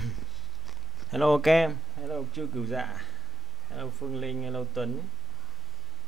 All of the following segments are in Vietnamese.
hello kem hello chưa cửu dạ. Hello phương linh hello tuấn.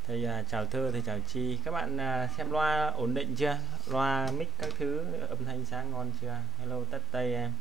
Thầy à, chào thơ thầy chào chi. Các bạn à, xem loa ổn định chưa? Loa mic các thứ âm thanh sáng ngon chưa? Hello tất tây em.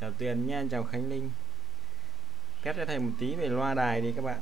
Chào tuyền nha chào khánh linh. Test cho thầy một tí về loa đài đi các bạn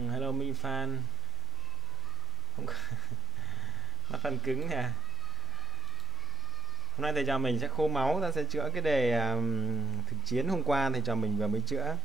Ừ, hello mi fan. Không có- nó phần cứng nè hôm nay thầy trò mình sẽ khô máu ta sẽ chữa cái đề um, thực chiến hôm qua thầy trò mình vừa mới chữa.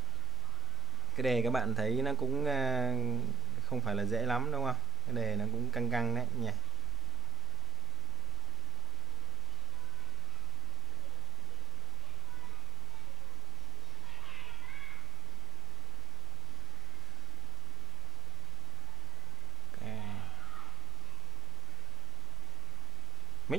Cái đề các bạn thấy nó cũng uh, không phải là dễ lắm đúng không? Cái đề nó cũng căng căng đấy nhỉ?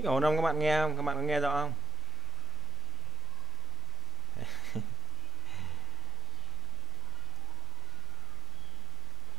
Mic ổn không các bạn nghe không? Các bạn có nghe rõ không?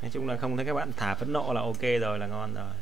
Nói chung là không thấy các bạn thả phẫn nộ là ok rồi, là ngon rồi.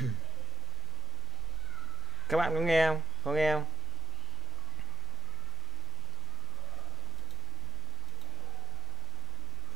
Các bạn có nghe không? Có nghe không?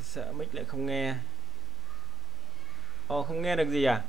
Sợ mic lại không nghe. Ồ, không nghe được gì à?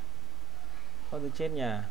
Thôi tôi chết nhà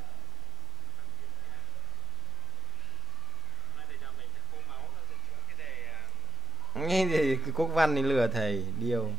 nghe gì cái quốc văn thì lừa thầy, điều.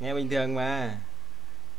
Nghe bình thường mà.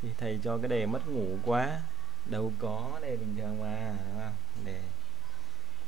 Thì thầy cho cái đề mất ngủ quá. Đâu có đề bình thường mà, đúng không? Đề.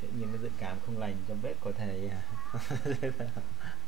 Tự nhiên cái dự cảm không lành trong bếp của thầy à.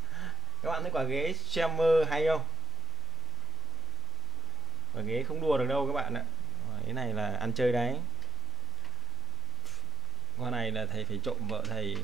các bạn thấy quả ghế Shammer hay không? Quả ghế không đùa được đâu các bạn ạ. Cái này là ăn chơi đấy. Con này là thầy phải trộm vợ thầy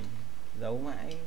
giấu mãi.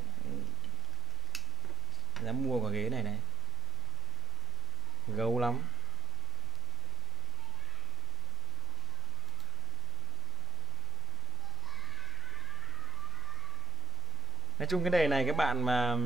Dám mua quả ghế này này. Gấu lắm. Nói chung cái đề này các bạn mà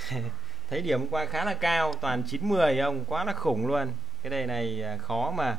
thấy điểm qua khá là cao, toàn 90 ông quá là khủng luôn. Cái đề này à, khó mà.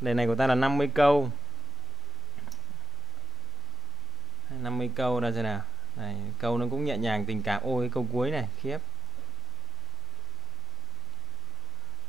Đề này của ta là 50 câu. 50 câu ra xem nào. Này, câu nó cũng nhẹ nhàng, tình cảm. Ôi, cái câu cuối này, khiếp.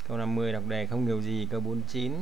Câu 50 đọc đề không nhiều gì, câu 49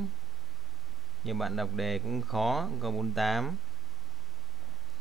nhiều bạn đọc đề cũng khó, câu 48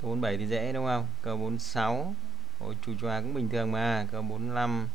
câu 47 thì dễ, đúng không? Câu 46 ôi chu choa cũng bình thường mà câu 45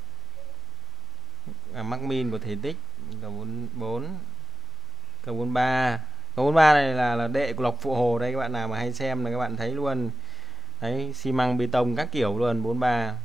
à, mắc min của thể tích câu 44 câu 43 câu 43 này là là đệ của lọc phụ hồ đây các bạn nào mà hay xem là các bạn thấy luôn. Đấy xi măng bê tông các kiểu luôn 43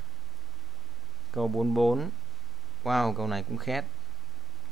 câu 44 wow câu này cũng khét.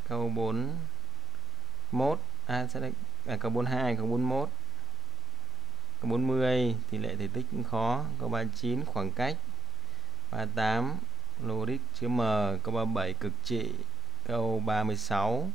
Câu 41 à, sẽ đấy, à, câu 42 câu 41 câu 40 tỷ lệ thể tích cũng khó. Câu 39 khoảng cách. 38 logic chữ M, câu 37 cực trị, câu 36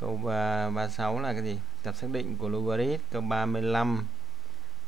câu 36 là cái gì? Tập xác định của logarit, câu 35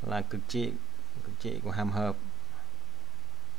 là cực trị cực trị của hàm hợp.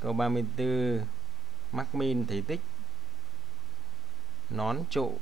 Câu 34 mắc min thể tích, nón trụ.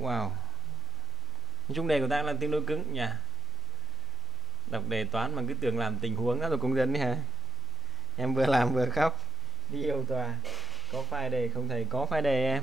Wow. Chung đề của ta là tương đối cứng nhỉ? Đọc đề toán mà cứ tưởng làm tình huống đó rồi công dân đấy hả? Em vừa làm vừa khóc. Đi yêu tòa. Có file đề không thầy? Có file đề em.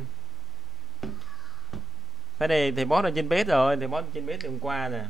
File đề thầy post ở trên page rồi. Thầy post trên page hôm qua nè.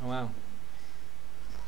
Đúng không?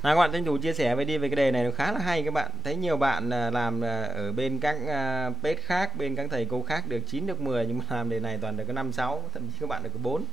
Nào các bạn tranh thủ chia sẻ với đi về cái đề này nó khá là hay các bạn. Thấy nhiều bạn à, làm à, ở bên các à, page khác bên các thầy cô khác được 9 được 10 nhưng mà làm đề này toàn được có 5 6 thậm chí các bạn được có 4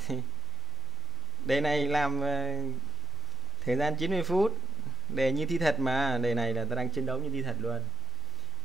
đề này làm ờ, thời gian 90 phút. Đề như thi thật mà đề này là ta đang chiến đấu như thi thật luôn.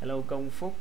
Hello công phúc.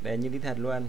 Đề như thi thật luôn.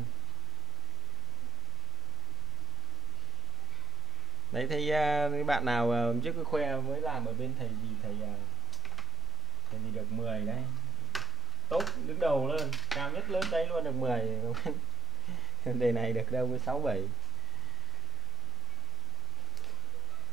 Đấy thấy uh, ờ, bạn nào uh, trước cái khoe mới làm ở bên thầy gì thầy uh, thầy gì được 10 đấy. Tốt đứng đầu luôn cao nhất lớn đấy luôn được 10 đề này được đâu với 6 7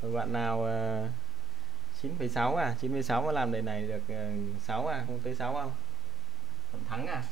bạn nào uh, 9,6 à? 9,6 mà làm đề này được uh, 6 à? Không tới 6 không? Còn thắng à?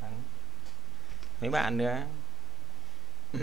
Thắng. Mấy bạn nữa?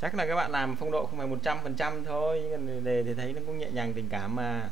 Chắc là các bạn làm phong độ không phải 100 phần trăm thôi nhưng đề thì thấy nó cũng nhẹ nhàng tình cảm mà.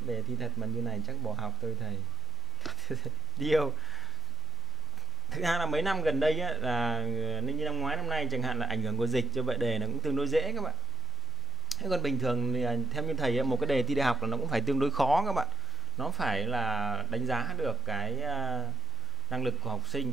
Đề thi thật mà như này chắc bỏ học tôi thầy. Điều thực ra là mấy năm gần đây á, là ờ, như năm ngoái năm nay chẳng hạn là ảnh hưởng của dịch cho vậy đề nó cũng tương đối dễ các bạn. Thế còn bình thường thì ờ, theo như thầy một cái đề thi đại học là nó cũng phải tương đối khó các bạn. Nó phải là đánh giá được cái ờ, năng lực của học sinh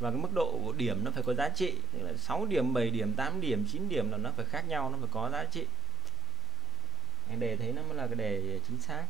và cái mức độ điểm nó phải có giá trị. Tức là 6 điểm 7 điểm 8 điểm 9 điểm là nó phải khác nhau nó phải có giá trị. Cái đề thấy nó mới là cái đề chính xác.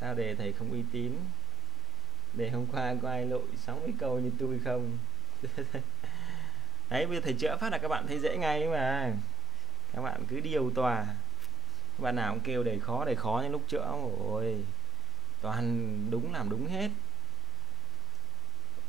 Sao đề thầy không uy tín? Để hôm qua có ai lội 60 câu như tôi không? Đấy, bây giờ thầy chữa phát là các bạn thấy dễ ngay mà. Các bạn cứ điều tòa. Các bạn nào cũng kêu đầy khó đầy khó nhưng lúc chữa, ôi, toàn đúng làm đúng hết.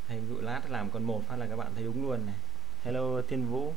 Thầy dụ lát làm con một phát là các bạn thấy đúng luôn này. Hello, thiên vũ.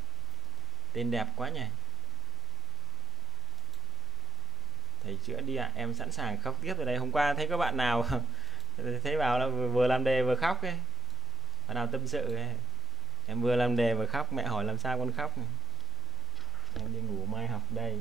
Tên đẹp quá nhỉ? Thầy chữa đi ạ à. em sẵn sàng khóc tiếp từ đây. Hôm qua thấy các bạn nào thấy bảo là vừa làm đề vừa khóc ấy. Bạn nào tâm sự ấy. Em vừa làm đề vừa khóc mẹ hỏi làm sao con khóc em đi ngủ mai học đây.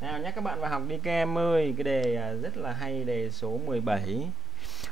Nào nhắc các bạn vào học đi các em ơi cái đề à, rất là hay đề số 17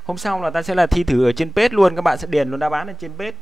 hôm sau là ta sẽ là thi thử ở trên page luôn các bạn sẽ điền luôn đáp án ở trên page.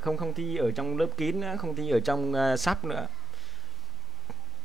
Không không thi ở trong lớp kín nữa không thi ở trong uh, sắp nữa.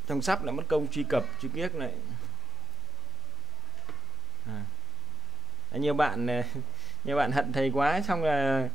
Trong sắp là mất công truy cập truy kiếc này. Nhiều bạn ờ, nhiều bạn hận thầy quá xong là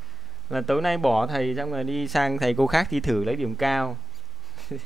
là tối nay bỏ thầy xong rồi đi sang thầy cô khác thi thử lấy điểm cao.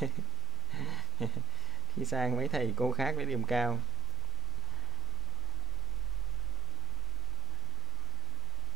Đi sang mấy thầy cô khác lấy điểm cao.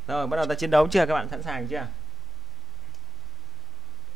Rồi bắt đầu ta chiến đấu chưa? Các bạn sẵn sàng chưa?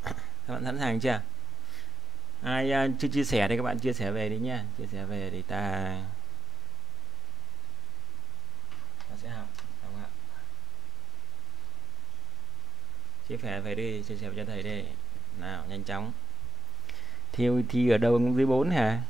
Các bạn sẵn sàng chưa? Ai uh, chưa chia sẻ thì các bạn chia sẻ về đi nha chia sẻ về thì ta sẽ học không ạ chia sẻ về đi chia sẻ cho thầy đi nào nhanh chóng. Thiêu thi ở đâu dưới 4 hả?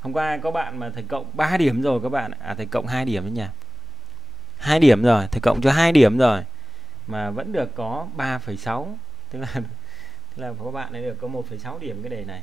Hôm qua có bạn mà thầy cộng 3 điểm rồi các bạn à thầy cộng 2 điểm đấy nhỉ? Hai điểm rồi thầy cộng cho hai điểm rồi. Mà vẫn được có 3,6 tức là tức là các bạn ấy được có 1,6 điểm cái đề này.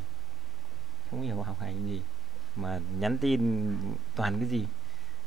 Không hiểu học hành gì. Mà nhắn tin toàn cái gì?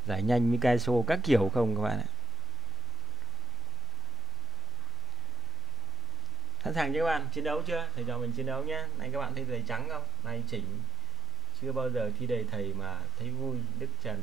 Giải nhanh với cái số các kiểu không các bạn ạ. Sẵn sàng chưa các bạn chiến đấu chưa thầy cho mình chiến đấu nhé này, các bạn thấy thầy trắng không này, chỉnh chưa bao giờ thi đề thầy mà thấy vui đức trần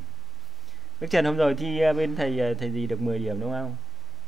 Đức Trần hôm rồi thi ờ, bên thầy ờ, thầy gì được 10 điểm đúng không?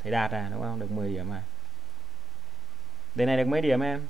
Thầy Đạt à đúng không? Được 10 điểm à. Đề này được mấy điểm em?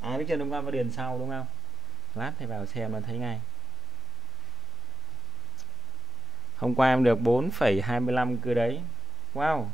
À Đức Trần hôm qua có điền sau đúng không? Lát thầy vào xem là thấy ngay. Hôm qua em được 4,25 cơ đấy. Wow.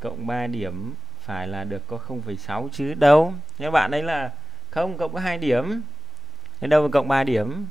Cộng 3 điểm phải là được có 0,6 chứ. Đâu? Các bạn đấy là không cộng có 2 điểm. Đến đâu mà cộng 3 điểm?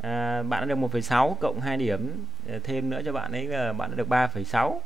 À, bạn đã được 1,6 cộng 2 điểm. Ờ, thêm nữa cho bạn ấy là bạn đã được 3,6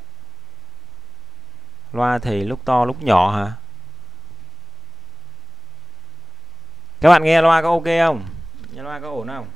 loa thì lúc to lúc nhỏ hả? Các bạn nghe loa có ok không? Nghe loa có ổn không?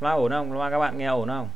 Loa ổn không? Loa các bạn nghe ổn không?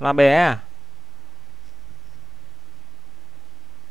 Loa bé à?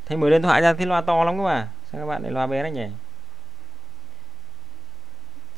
Thấy mở điện thoại ra thấy loa to lắm cơ mà. Sao các bạn lại loa bé đấy nhỉ?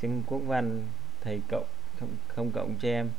Trương Quốc Văn thầy cộng không, không cộng cho em.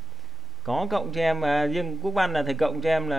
Có cộng cho em mà riêng Quốc Văn là thầy cộng cho em là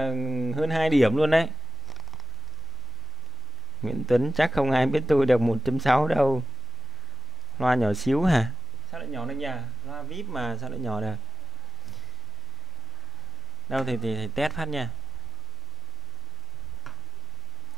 hơn 2 điểm luôn đấy. Nguyễn Tuấn chắc không ai biết tôi được 1.6 đâu loa nhỏ xíu hả? Sao lại nhỏ được nhỉ loa vip mà sao lại nhỏ được? Đâu thì thì, thì test phát nha.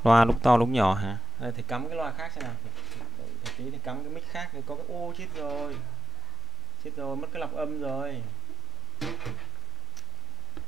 Loa lúc to lúc nhỏ hả? Đây thì cắm cái loa khác xem nào. Tí thì cắm cái mic khác thì có cái ô chết rồi. Chết rồi mất cái lọc âm rồi.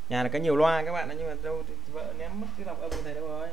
Nhà là có nhiều loa các bạn nhưng mà đâu vợ ném mất cái lọc âm của thầy đâu rồi.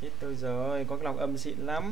Chết tôi rồi có cái lọc âm xịn lắm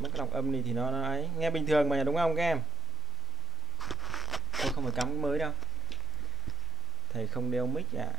mất cái lọc âm này thì nó, nó ấy. Nghe bình thường mà đúng không các em? Tôi không phải cắm cái mới đâu. Thầy không đeo mic à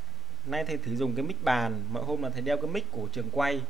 nay thầy thử dùng cái mic bàn. Mọi hôm là thầy đeo cái mic của trường quay.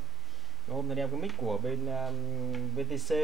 Hôm thầy đeo cái mic của bên um, VTC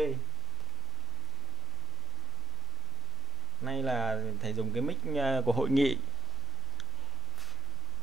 nay là thầy dùng cái mic uh, của hội nghị.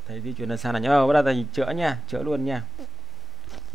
Thầy di chuyển là sao là nhớ bắt đầu thầy chữa nha chữa luôn nha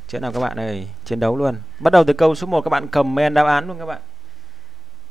chữa nào các bạn ơi, chiến đấu luôn. Bắt đầu từ câu số 1 các bạn comment đáp án luôn các bạn.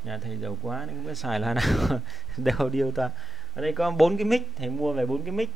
Nhà thầy giàu quá nên mới xài là nào. Đều điêu ta ở đây có bốn cái mic, thầy mua về bốn cái mic.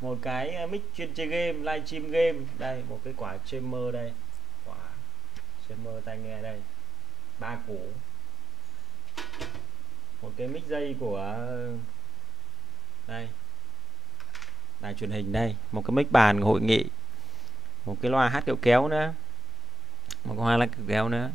Một cái ờ, mic chuyên chơi game livestream game. Đây, một cái quả streamer đây. Quả streamer tai nghe đây. Ba củ. Một cái mic dây của ờ, đây. Đài truyền hình đây. Một cái mic bàn hội nghị một cái loa hát kẹo kéo nữa. Một cái hoa lá kẹo kéo nữa.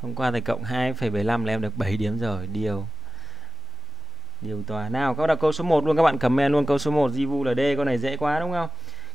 Hôm qua thì cộng 2,75 là em được 7 điểm rồi điều. Điều tòa. Nào các đặt câu số 1 luôn các bạn comment luôn câu số 1 Jivu là D con này dễ quá đúng không?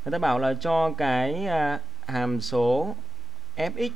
Người ta bảo là cho cái à, hàm số fx.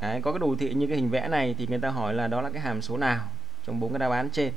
Đấy, có cái đồ thị như cái hình vẽ này thì người ta hỏi là đó là cái hàm số nào trong bốn cái đáp án trên?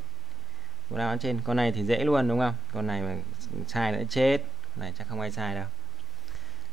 Bốn đáp án trên. Con này thì dễ luôn đúng không? Con này mà sai nữa chết này, chắc không ai sai đâu.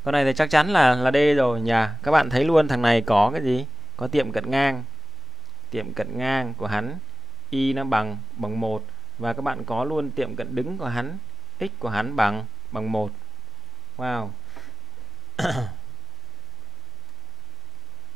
Con này thì chắc chắn là là D rồi nhà các bạn thấy luôn thằng này có cái gì? Có tiệm cận ngang. Tiệm cận ngang của hắn. Y nó bằng bằng một. Và các bạn có luôn tiệm cận đứng của hắn. X của hắn bằng bằng một. Wow.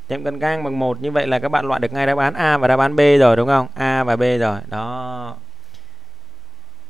Tiệm cận ngang bằng một. Như vậy là các bạn loại được ngay đáp án A và đáp án B rồi, đúng không? A và B rồi. Đó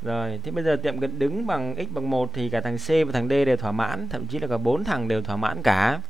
rồi, thế bây giờ tiệm cận đứng bằng x bằng 1 thì cả thằng C và thằng D đều thỏa mãn, thậm chí là cả bốn thằng đều thỏa mãn cả.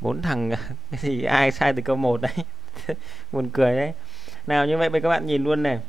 Bốn thằng thì ai sai từ câu 1 đấy? Buồn cười đấy. Nào, như vậy bây các bạn nhìn luôn này.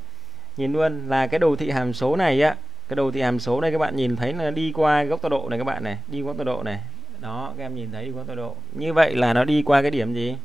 Nhìn luôn, là cái đồ thị hàm số này á, cái đồ thị hàm số này các bạn nhìn thấy là đi qua góc tọa độ này các bạn này, đi qua tọa độ này. Đó, các em nhìn thấy đi qua tọa độ. Như vậy là nó đi qua cái điểm gì?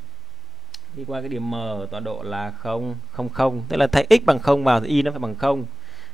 Đi qua cái điểm m tọa độ là không không không. Tức là thay x bằng không vào thì y nó phải bằng không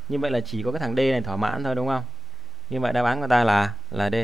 như vậy là chỉ có cái thằng d này thỏa mãn thôi đúng không? Như vậy đáp án của ta là là d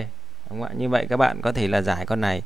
đúng không ạ? Như vậy các bạn có thể là giải con này.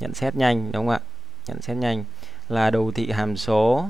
Nhận xét nhanh đúng không ạ? Nhận xét nhanh. Là đồ thị hàm số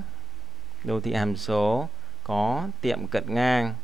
đồ thị hàm số có tiệm cận ngang.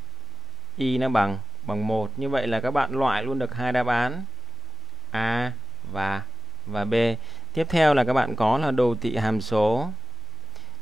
Y nó bằng bằng một. Như vậy là các bạn loại luôn được hai đáp án a và và b. Tiếp theo là các bạn có là đồ thị hàm số.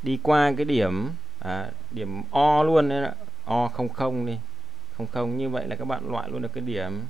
Đi qua cái điểm à, điểm o luôn o không không đi. Không không như vậy là các bạn loại luôn được cái điểm.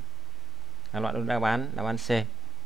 À, loại luôn đáp án đáp án c.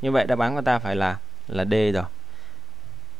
Như vậy đáp án của ta phải là là d rồi.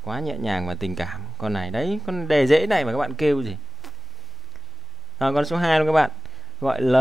Quá nhẹ nhàng và tình cảm. Con này đấy con đề dễ này mà các bạn kêu gì? Rồi con số 2 luôn các bạn. Gọi L,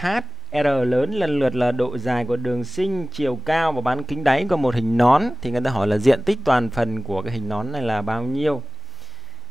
H, R lớn lần lượt là độ dài của đường sinh chiều cao và bán kính đáy của một hình nón. Thì người ta hỏi là diện tích toàn phần của cái hình nón này là bao nhiêu?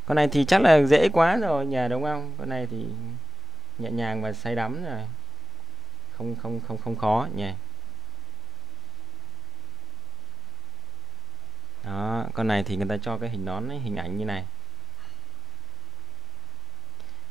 Con này thì chắc là dễ quá rồi nhà đúng không? Con này thì nhẹ nhàng và say đắm rồi không không không không khó nhỉ. Đó con này thì người ta cho cái hình nón ấy, hình ảnh như này.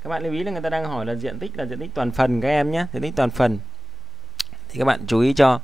Các bạn lưu ý là người ta đang hỏi là diện tích là diện tích toàn phần các em nhé diện tích toàn phần. Thì các bạn chú ý cho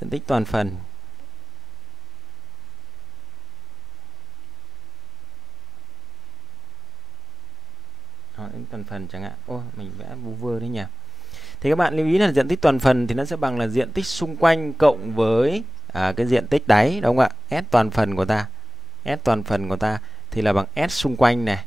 diện tích toàn phần. Đến toàn phần chẳng hạn. Ô mình vẽ vu vơ đấy nhỉ. Thì các bạn lưu ý là diện tích toàn phần thì nó sẽ bằng là diện tích xung quanh cộng với à, cái diện tích đáy đúng không ạ? S toàn phần của ta. S toàn phần của ta thì là bằng s xung quanh này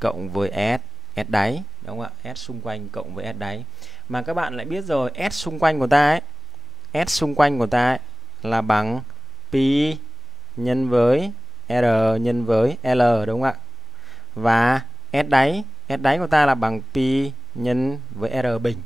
cộng với s s đáy đúng không ạ? S xung quanh cộng với s đáy. Mà các bạn lại biết rồi s xung quanh của ta ấy s xung quanh của ta ấy, là bằng pi nhân với r nhân với l đúng không ạ? Và s đáy s đáy của ta là bằng pi nhân với r bình.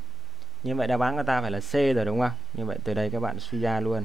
Như vậy đáp án của ta phải là C rồi đúng không? Như vậy từ đây các bạn suy ra luôn.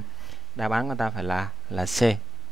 Đáp án của ta phải là là C.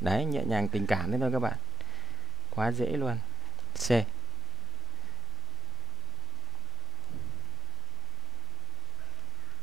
Đấy nhẹ nhàng tình cảm thế thôi các bạn. Quá dễ luôn. C.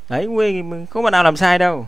Đấy ui không bạn nào làm sai đâu.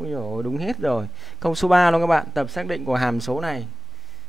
Ui dồi, đúng hết rồi. Câu số 3 luôn các bạn tập xác định của hàm số này.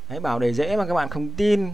Đấy bảo để dễ mà các bạn không tin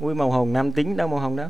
ui, màu hồng nam tính đâu, màu hồng đâu?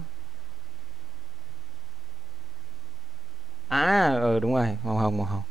À ờ đúng rồi, màu hồng màu hồng.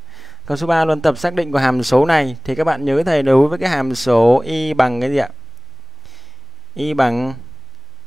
Câu số 3 luôn, tập xác định của hàm số này thì các bạn nhớ thầy đối với cái hàm số y bằng cái gì ạ? Y bằng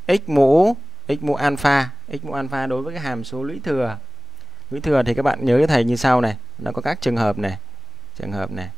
x mũ x mũ alpha, x mũ alpha đối với cái hàm số lũy thừa. Lũy thừa thì các bạn nhớ thầy như sau này, nó có các trường hợp này, trường hợp này.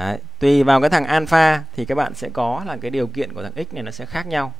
Đấy, tùy vào cái thằng alpha thì các bạn sẽ có là cái điều kiện của thằng x này nó sẽ khác nhau.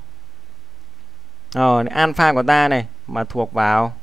Rồi alpha của ta này mà thuộc vào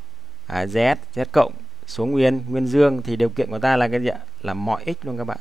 à, z z cộng số nguyên nguyên dương thì điều kiện của ta là cái gì ạ? Là mọi x luôn các bạn.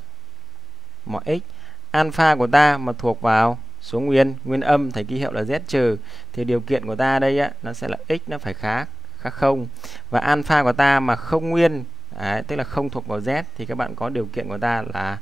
Mọi x. Alpha của ta mà thuộc vào số nguyên nguyên âm thầy ký hiệu là z trừ thì điều kiện của ta đây á nó sẽ là x nó phải khác khác không. Và alpha của ta mà không nguyên đấy, tức là không thuộc vào z thì các bạn có điều kiện của ta là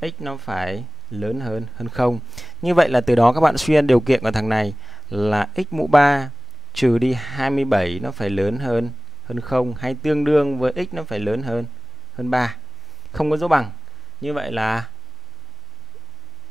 x nó phải lớn hơn hơn không. Như vậy là từ đó các bạn xuyên điều kiện của thằng này là x mũ 3 trừ đi 27 nó phải lớn hơn hơn không, hay tương đương với x nó phải lớn hơn hơn 3 không có dấu bằng. Như vậy là,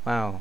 wow,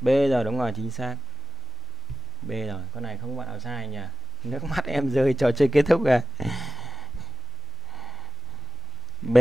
B rồi, đúng rồi, chính xác. B rồi, con này không có bạn nào sai nhỉ. Nước mắt em rơi, trò chơi kết thúc rồi B.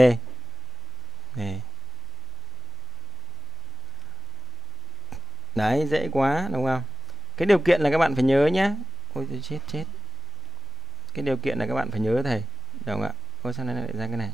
Này đấy, dễ quá, đúng không? Cái điều kiện là các bạn phải nhớ nhé ôi, tôi chết chết. Cái điều kiện là các bạn phải nhớ thầy. Đúng không ạ? Ôi, sao nó lại ra cái này?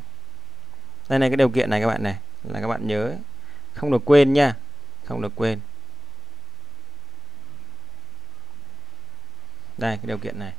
Đây này, cái điều kiện này các bạn này, là các bạn nhớ. Không được quên nha không được quên. Đây, cái điều kiện này.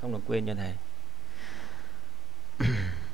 Không được quên cho thầy.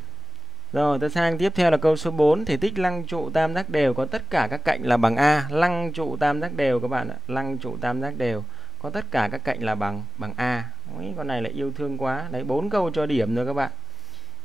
rồi ta sang tiếp theo là câu số 4 thể tích lăng trụ tam giác đều có tất cả các cạnh là bằng A. Lăng trụ tam giác đều các bạn ạ. Lăng trụ tam giác đều có tất cả các cạnh là bằng bằng A. Ôi, con này lại yêu thương quá. Đấy bốn câu cho điểm rồi các bạn.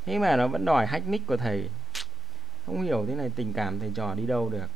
Thế mà nó vẫn đòi hack nick của thầy. Không hiểu thế này tình cảm thầy trò đi đâu được.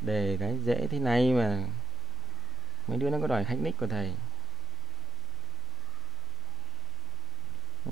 Đề cái dễ thế này mà mấy đứa nó có đòi hack nick của thầy.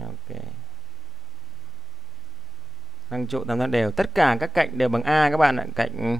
Ok lăng trụ tam giác đều. Tất cả các cạnh đều bằng a các bạn ạ. Cạnh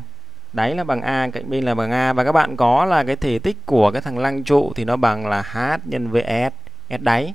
đáy là bằng a, cạnh bên là bằng a. Và các bạn có là cái thể tích của cái thằng lăng trụ thì nó bằng là h nhân với s s đáy.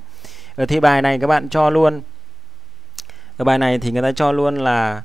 Ở thi bài này các bạn cho luôn. Ở bài này thì người ta cho luôn là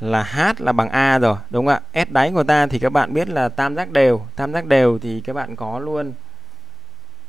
là h là bằng a rồi, đúng không ạ? S đáy của ta thì các bạn biết là tam giác đều. Tam giác đều thì các bạn có luôn.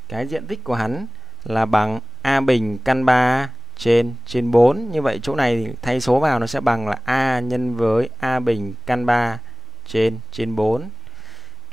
Cái diện tích của hắn là bằng a bình căn 3 trên trên 4 như vậy chỗ này thì thay số vào nó sẽ bằng là a nhân với a bình căn 3 trên trên 4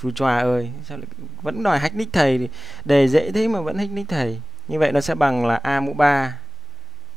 chú choa ơi, sao lại vẫn đòi hack nick thầy? Đề dễ thế mà vẫn hack nick thầy. Như vậy nó sẽ bằng là a mũ 3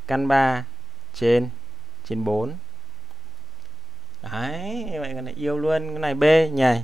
căn 3 trên trên 4 đấy, như vậy cái này yêu luôn. Cái này b, nhảy.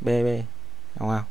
B b. Đúng không?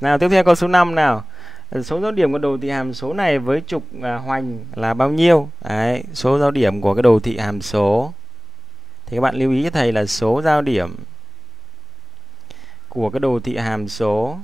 Nào tiếp theo câu số 5 nào. Ờ, số giao điểm của đồ thị hàm số này với trục à, hoành là bao nhiêu? Đấy, số giao điểm của cái đồ thị hàm số. Thì các bạn lưu ý cho thầy là số giao điểm của cái đồ thị hàm số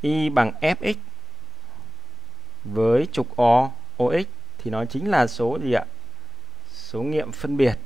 y bằng fx với trục o ox thì nó chính là số gì ạ? Số nghiệm phân biệt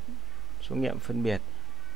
số nghiệm phân biệt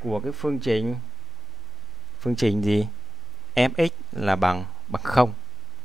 của cái phương trình phương trình gì fx là bằng bằng không.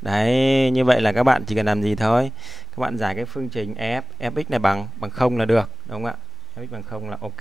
Đấy, như vậy là các bạn chỉ cần làm gì thôi. Các bạn giải cái phương trình f, fx này bằng bằng không là được, đúng không ạ? Fx bằng không là ok.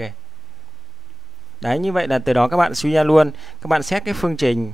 Đấy, như vậy là từ đó các bạn suy ra luôn. Các bạn xét cái phương trình,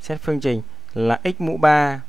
xét phương trình là x mũ 3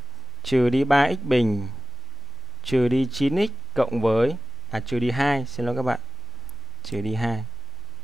trừ đi 3x bình, trừ đi 9x cộng với à trừ đi 2 xin lỗi các bạn, trừ đi 2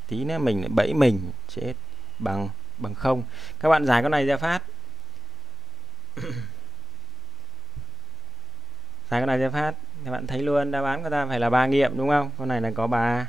tí nữa mình lại bẫy mình, chết bằng bằng 0. Các bạn giải con này ra phát. giải con này ra phát, các bạn thấy luôn đáp án của ta phải là ba nghiệm đúng không? Con này là có ba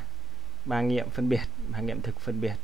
ba nghiệm phân biệt, ba nghiệm thực phân biệt.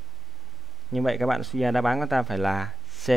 Như vậy các bạn suy ra đáp án của ta phải là C.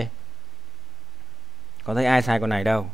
Có thấy ai sai con này đâu.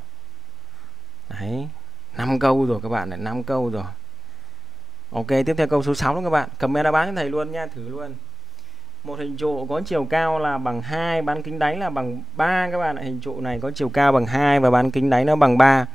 Đấy, 5 câu rồi các bạn này, 5 câu rồi. Ok, tiếp theo câu số 6 đó các bạn. Comment đáp án cho thầy luôn nha, thử luôn một hình trụ có chiều cao là bằng 2 bán kính đáy là bằng 3 các bạn ạ, hình trụ này có chiều cao bằng 2 và bán kính đáy nó bằng 3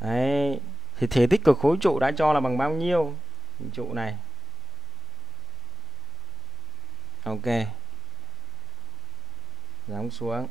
đấy, thì thể tích của khối trụ đã cho là bằng bao nhiêu? Hình trụ này. Ok. Giáng xuống.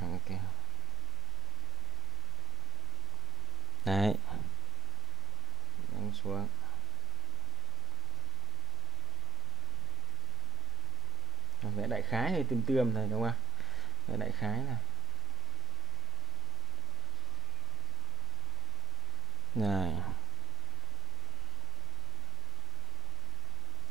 Ok đấy. Giáng xuống. vẽ đại khái thì tươm tươm này, đúng không? Ạ vẽ đại khái này. Này.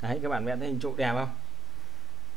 Đấy, các bạn vẽ thấy hình trụ đẹp không?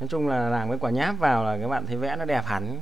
Nói chung là làm cái quả nháp vào là các bạn thấy vẽ nó đẹp hẳn.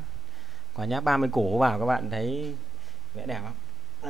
Quả nháp 30 củ vào các bạn thấy vẽ đẹp không?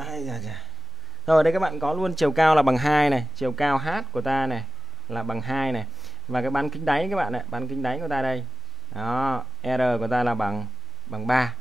Ai da da. rồi đây các bạn có luôn chiều cao là bằng hai này, chiều cao h của ta này là bằng hai này và cái bán kính đáy các bạn ạ bán kính đáy của ta đây. Đó r của ta là bằng bằng 3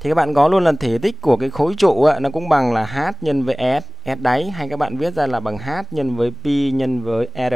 thì các bạn có luôn là thể tích của cái khối trụ ấy, nó cũng bằng là h nhân với s s đáy hay các bạn viết ra là bằng h nhân với pi nhân với r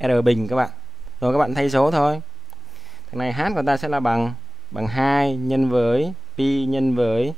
r bình các bạn. Rồi các bạn thay số thôi. Thằng này h của ta sẽ là bằng bằng 2 nhân với pi nhân với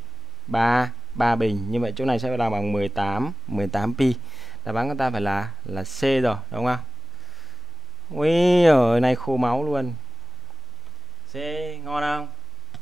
3 3 bình. Như vậy chỗ này sẽ là bằng 18 18 pi. Đáp án của ta phải là là C rồi đúng không? ui ở này khô máu luôn. Dễ ngon không?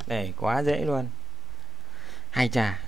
Để quá dễ luôn. Hay chà,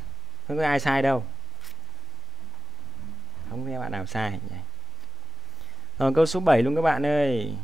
không có ai sai đâu. Không nghe bạn nào sai rồi, câu số 7 luôn các bạn ơi.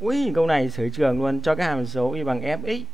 Ui câu này sở trường luôn, cho cái hàm số y bằng fx.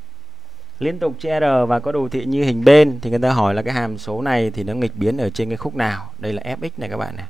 Liên tục trên r và có đồ thị như hình bên, thì người ta hỏi là cái hàm số này thì nó nghịch biến ở trên cái khúc nào? Đây là fx này các bạn này.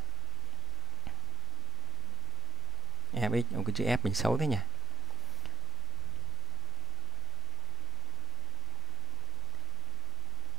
fx ông cái chữ f mình xấu thế nhỉ?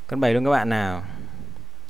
Con bảy luôn các bạn nào.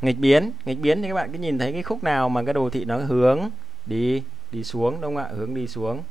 Nghịch biến nghịch biến thì các bạn cứ nhìn thấy cái khúc nào mà cái đồ thị nó hướng đi đi xuống, đúng không ạ? Hướng đi xuống.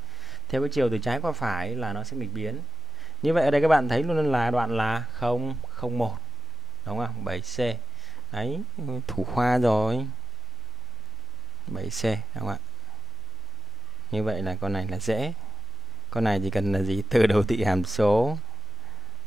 Theo cái chiều từ trái qua phải là nó sẽ nghịch biến. Như vậy ở đây các bạn thấy luôn là đoạn là 001 đúng không? 7C đấy, thủ khoa rồi. 7C đúng không ạ? như vậy là con này là dễ. Con này chỉ cần là gì? Từ đầu thị hàm số.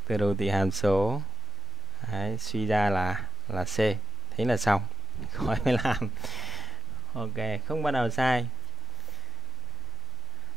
Từ đầu thị hàm số. Đấy, suy ra là là C. Thế là xong. Khỏi phải làm. Ok không bắt đầu sai.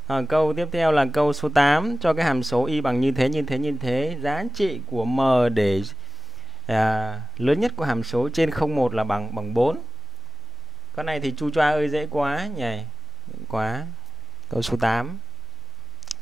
À, câu tiếp theo là câu số 8 cho cái hàm số y bằng như thế như thế như thế. Giá trị của m để à, lớn nhất của hàm số trên 01 là bằng bằng 4 con này thì chu choa ơi dễ quá nhỉ. Quá câu số 8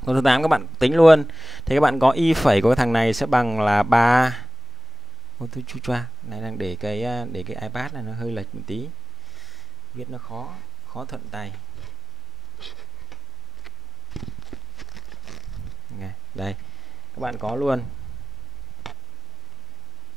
câu số 8 các bạn tính luôn. Thì các bạn có y phẩy của thằng này sẽ bằng là 3 Ô, tôi chú choa. Này đang để cái à, để cái iPad này nó hơi lệch một tí. Viết nó khó khó thuận tay. Đây. Các bạn có luôn.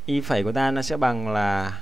Y phẩy của ta nó sẽ bằng là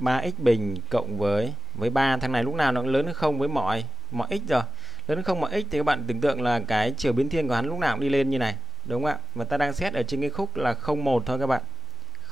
3x bình cộng với với 3 thằng này lúc nào nó cũng lớn hơn không với mọi mọi x rồi lớn không mà x thì các bạn tưởng tượng là cái chiều biến thiên của hắn lúc nào cũng đi lên như này, đúng không ạ? Và ta đang xét ở trên cái khúc là 01 thôi các bạn.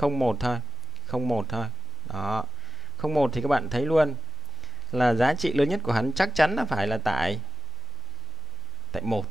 01 thôi 01 thôi. Đó. 01 thì các bạn thấy luôn là giá trị lớn nhất của hắn chắc chắn là phải là tại tại một,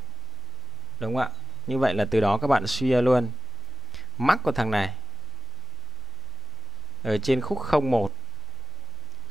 đúng không ạ? Như vậy là từ đó các bạn suy ra luôn. Mắc của thằng này ở trên khúc 01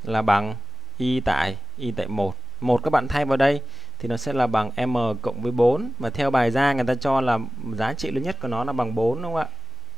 là bằng y tại y tại 1 1 các bạn thay vào đây thì nó sẽ là bằng m cộng với 4 và theo bài ra người ta cho là giá trị lớn nhất của nó là bằng 4 đúng không ạ?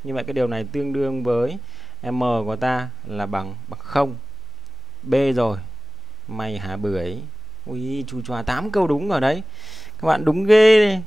Như vậy cái điều này tương đương với m của ta là bằng bằng 0 b rồi. Mày hả bưởi. Ui chú chòa 8 câu đúng rồi đấy. Các bạn đúng ghê đi.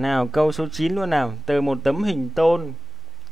nào, câu số 9 luôn nào. Từ một tấm hình tôn.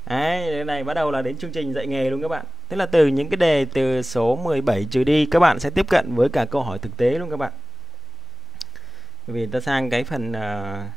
Đấy cái này bắt đầu là đến chương trình dạy nghề luôn các bạn. Tức là từ những cái đề từ số 17 trừ đi các bạn sẽ tiếp cận với cả câu hỏi thực tế luôn các bạn. Bởi vì ta sang cái phần uh,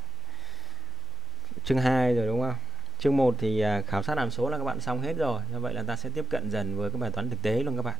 chương 2 rồi đúng không? Chương 1 thì uh, khảo sát hàm số là các bạn xong hết rồi. Như vậy là ta sẽ tiếp cận dần với cái bài toán thực tế luôn các bạn.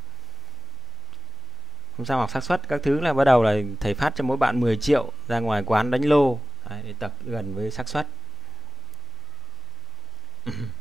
Hôm sau học xác suất các thứ là bắt đầu là thầy phát cho mỗi bạn 10 triệu ra ngoài quán đánh lô Đấy, để tập gần với xác suất.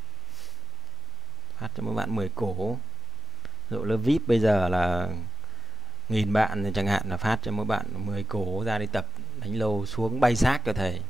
phát cho mỗi bạn 10 cổ. Dụ lớp vip bây giờ là nghìn bạn thì chẳng hạn là phát cho mỗi bạn 10 cổ ra đi tập, đánh lô xuống bay xác cho thầy.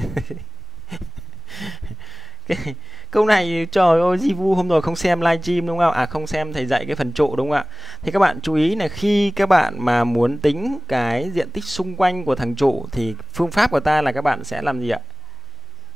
Cái câu này trời ơi Jivu hôm rồi không xem livestream đúng không à không xem thầy dạy cái phần trụ đúng không ạ? Thì các bạn chú ý là khi các bạn mà muốn tính cái diện tích xung quanh của thằng trụ thì phương pháp của ta là các bạn sẽ làm gì ạ?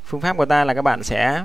Phương pháp của ta là các bạn sẽ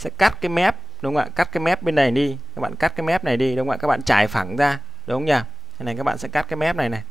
sẽ cắt cái mép, đúng không ạ? Cắt cái mép bên này đi. Các bạn cắt cái mép này đi, đúng không ạ? Các bạn trải phẳng ra, đúng không nhỉ? Cái này các bạn sẽ cắt cái mép này này.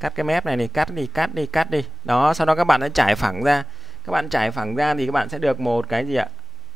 Cắt cái mép này này, cắt đi cắt đi cắt đi. Đó, sau đó các bạn sẽ trải phẳng ra. Các bạn trải phẳng ra thì các bạn sẽ được một cái gì ạ?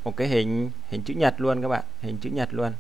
Một cái hình hình chữ nhật luôn các bạn. Hình chữ nhật luôn.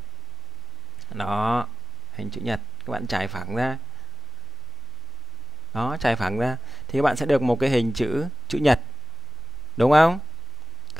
Đó, hình chữ nhật. Các bạn trải phẳng ra. Đó, trải phẳng ra. Thì các bạn sẽ được một cái hình chữ chữ nhật. Đúng không?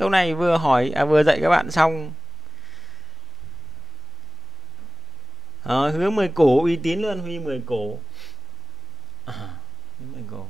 Câu này vừa hỏi à, vừa dạy các bạn xong. À, hứa 10 cổ uy tín luôn huy 10 cổ. À, 10 cổ.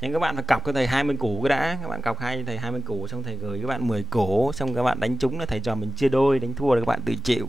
Nên các bạn phải cọc cho thầy 20 củ cái đã. Các bạn cọc hai thầy 20 củ xong thầy gửi các bạn 10 cổ xong các bạn đánh trúng là thầy cho mình chia đôi đánh thua là các bạn tự chịu.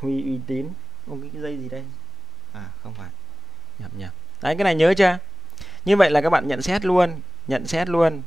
Huy uy tín. Ô, cái dây gì đây? À không phải. Nhập nhập đấy cái này nhớ chưa? Như vậy là các bạn nhận xét luôn nhận xét luôn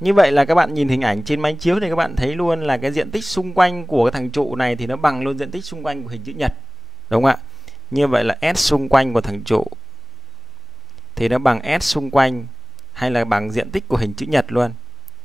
như vậy là các bạn nhìn hình ảnh trên máy chiếu thì các bạn thấy luôn là cái diện tích xung quanh của cái thằng trụ này thì nó bằng luôn diện tích xung quanh của hình chữ nhật, đúng không ạ? Như vậy là S xung quanh của thằng trụ thì nó bằng S xung quanh hay là bằng diện tích của hình chữ nhật luôn.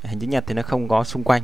Hình chữ nhật thì nó không có xung quanh,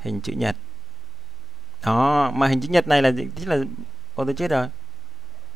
hình chữ nhật. Đó, mà hình chữ nhật này là diện tích là, ô, tôi chết rồi.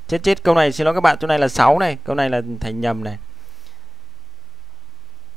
Chết chết, câu này xin lỗi các bạn, chỗ này là 6 này, câu này là thành nhầm này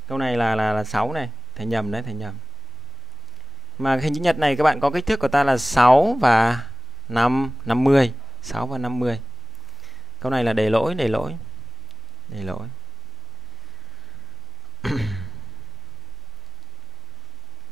câu này là là là 6 này. Thầy nhầm đấy, thầy nhầm. Mà hình chữ nhật này các bạn có kích thước của ta là 6 và 5 50 6 và 50 câu này là để lỗi để lỗi. Để lỗi.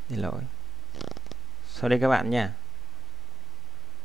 Để lỗi. Sau đây các bạn nha.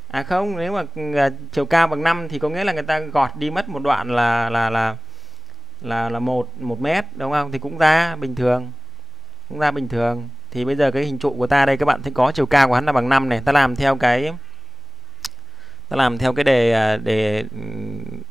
À không, nếu mà à, chiều cao bằng 5 thì có nghĩa là người ta gọt đi mất một đoạn là là là là là một một mét đúng không? Thì cũng ra bình thường cũng ra bình thường. Thì bây giờ cái hình trụ của ta đây các bạn thấy có chiều cao của hắn là bằng 5 này. Ta làm theo cái ta làm theo cái đề à, đề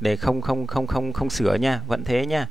để không không không không không sửa nha vẫn thế nha.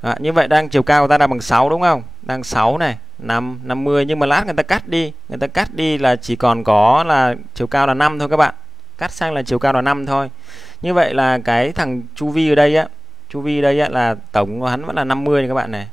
À, như vậy đang chiều cao của ta là bằng 6 đúng không? Đang 6 này 5 50 nhưng mà lát người ta cắt đi người ta cắt đi là chỉ còn có là chiều cao là 5 thôi các bạn. Cắt sang là chiều cao là 5 thôi. Như vậy là cái thằng chu vi ở đây á chu vi đây á, là tổng của hắn vẫn là 50 này các bạn này.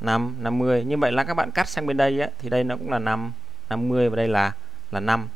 5 50 như vậy là các bạn cắt sang bên đây á, thì đây nó cũng là 5 50 và đây là là 5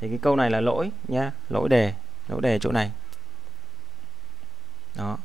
thì cái câu này là lỗi nhá lỗi đề lỗi đề chỗ này. Đó.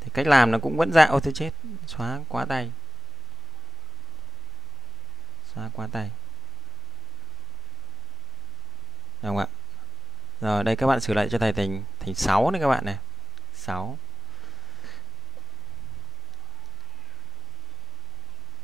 Thì cách làm nó cũng vẫn ra ô thế chết xóa quá tay. Xóa quá tay. Đúng không ạ? Rồi đây các bạn sửa lại cho thầy thành thành 6 này các bạn này. 6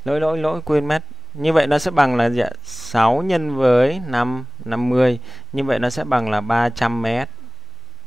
lỗi lỗi lỗi, quên mất. Như vậy nó sẽ bằng là gì ạ? 6 nhân với 5 50 như vậy nó sẽ bằng là 300 mét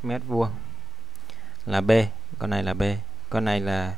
mét vuông. Là B. Con này là B. Con này là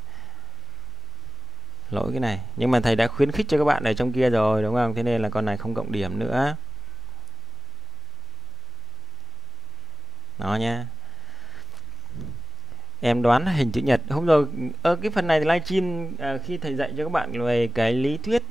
lỗi cái này. Nhưng mà thầy đã khuyến khích cho các bạn ở trong kia rồi, đúng không? Thế nên là con này không cộng điểm nữa. Đó nha em đoán hình chữ nhật. Hôm rồi ở cái phần này thì livestream à, khi thầy dạy cho các bạn về cái lý thuyết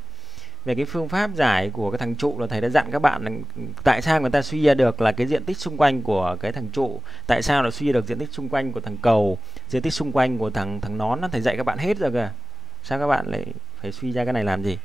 về cái phương pháp giải của cái thằng trụ là thầy đã dặn các bạn là tại sao người ta suy ra được là cái diện tích xung quanh của cái thằng trụ tại sao nó suy ra được diện tích xung quanh của thằng cầu diện tích xung quanh của thằng thằng nón nó thầy dạy các bạn hết rồi kìa sao các bạn lại phải suy ra cái này làm gì?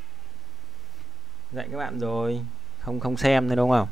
Dạy các bạn rồi không không xem thôi đúng không?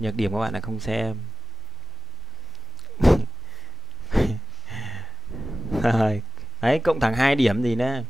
Nhược điểm các bạn là không xem. rồi. Đấy cộng thẳng hai điểm gì nữa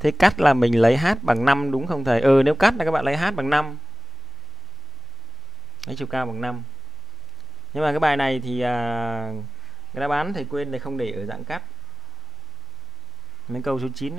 thế cắt là mình lấy h bằng 5 đúng không thầy? Ừ nếu cắt là các bạn lấy h bằng 5 lấy chiều cao bằng 5 nhưng mà cái bài này thì à, cái đáp án thầy quên thầy không để ở dạng cắt. Mấy câu số 9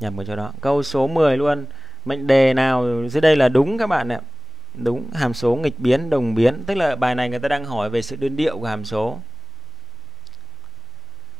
nhầm vào chỗ đó. Câu số 10 luôn. Mệnh đề nào dưới đây là đúng các bạn ạ. Đúng hàm số nghịch biến đồng biến. Tức là bài này người ta đang hỏi về sự đơn điệu của hàm số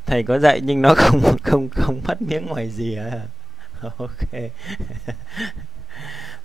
thầy có dạy nhưng nó không không không mất miếng ngoài gì à? Ok. Rồi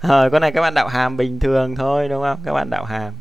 ờ, con này các bạn đạo hàm bình thường thôi, đúng không? Các bạn đạo hàm.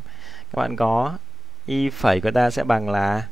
Các bạn có y phẩy của ta sẽ bằng là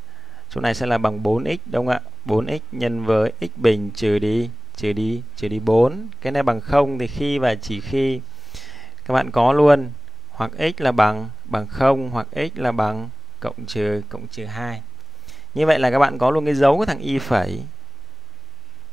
chỗ này sẽ là bằng 4x đúng không ạ? 4x nhân với x bình trừ đi trừ đi trừ đi 4 cái này bằng 0 thì khi và chỉ khi. Các bạn có luôn, hoặc x là bằng bằng 0 hoặc x là bằng cộng trừ cộng trừ 2 như vậy là các bạn có luôn cái dấu của thằng y phẩy.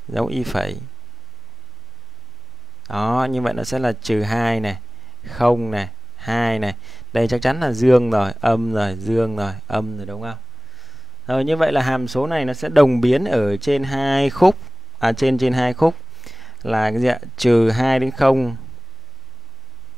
Dấu y phẩy. Đó, như vậy nó sẽ là trừ 2 này 0 này 2 này. Đây chắc chắn là dương rồi, âm rồi, dương rồi, âm rồi, đúng không? Rồi như vậy là hàm số này nó sẽ đồng biến ở trên hai khúc à trên trên hai khúc. Là cái gì ạ? Trừ 2 đến 0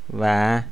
và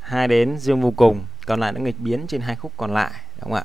2 đến dương vô cùng. Còn lại nó nghịch biến trên hai khúc còn lại, đúng không ạ?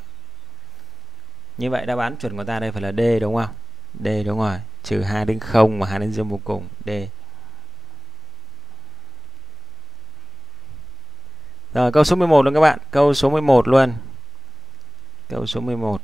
Như vậy đáp án chuẩn của ta đây phải là D đúng không? D đúng rồi. Trừ 2 đến 0 và 2 đến dương vô cùng. D. Rồi câu số 11 luôn các bạn. Câu số 11 luôn. Câu số 11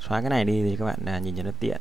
Xóa cái này đi thì các bạn à, nhìn cho nó tiện.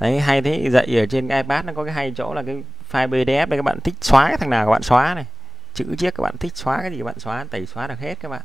Đấy hay thế dạy ở trên cái iPad nó có cái hay chỗ là cái file PDF đây các bạn. Thích xóa cái thằng nào các bạn xóa này chữ chiếc các bạn thích xóa cái gì các bạn xóa, tẩy xóa được hết các bạn.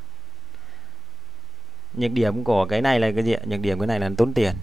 Nhược điểm của cái này là cái gì ạ? Nhược điểm cái này là tốn tiền.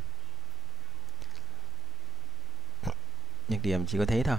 Nhược điểm chỉ có thế thôi.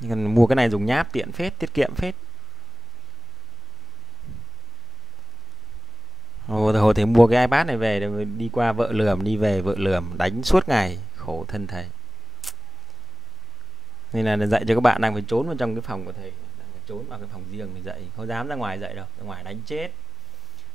Nhưng mua cái này dùng nháp, tiện phết, tiết kiệm phết. Hồi hồi thì mua cái iPad này về đi qua vợ lườm, đi về vợ lườm, đánh suốt ngày, khổ thân thầy. Nên là dạy cho các bạn đang phải trốn vào trong cái phòng của thầy, đang phải trốn vào cái phòng riêng để dạy, không dám ra ngoài dạy đâu, ra ngoài đánh chết.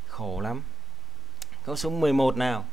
Khổ lắm. Câu số 11 nào?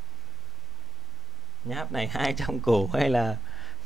Nháp này 200 cổ hay là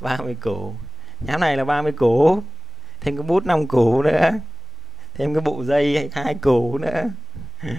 30 cổ? Nháp này là 30 cổ, thêm cái bút 5 cổ nữa, thêm cái bộ dây hai cổ nữa.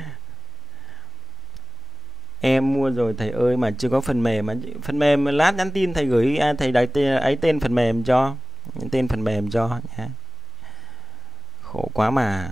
em mua rồi thầy ơi mà chưa có phần mềm mà phần mềm lát nhắn tin thầy gửi à, thầy đặt tên ấy tên phần mềm cho. Tên phần mềm cho nhé khổ quá mà.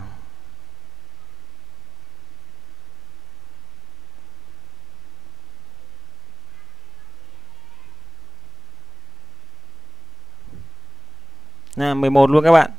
Nè 11 luôn các bạn.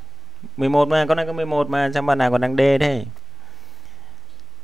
11 mà con này có 11 mà trong bạn nào còn đang D thế.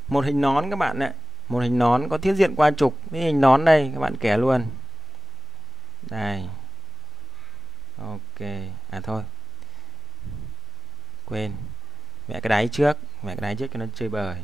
Một hình nón các bạn ạ một hình nón có thiết diện qua trục. Cái hình nón đây, các bạn kẻ luôn. Đây. Ok. À thôi. Quên. Vẽ cái đáy trước. Vẽ cái đáy trước cho nó chơi bời.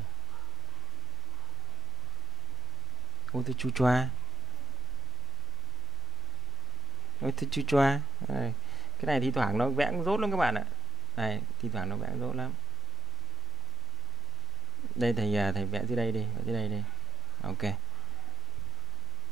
Ôi, tôi chu choa. Ôi, tôi chu choa. Đây. cái này thi thoảng nó vẽ rốt lắm các bạn ạ. Này thi thoảng nó vẽ rốt lắm. Đây, thầy à, thầy vẽ dưới đây đi, vẽ dưới đây đi ok.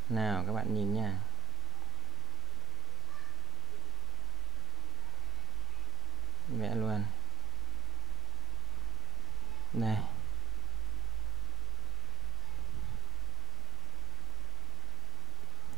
Nào, các bạn nhìn nha. Vẽ luôn. Này.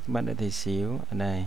Bạn đợi thì xíu. Ở đây.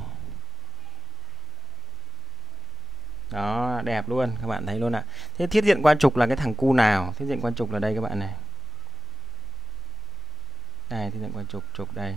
Đó, đẹp luôn, các bạn thấy luôn ạ. Thế thiết diện quan trục là cái thằng cu nào? Thiết diện quan trục là đây, các bạn này đây thì qua trục trục đây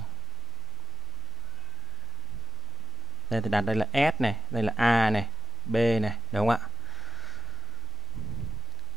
đây thì đặt đây là S này đây là A này B này đúng không ạ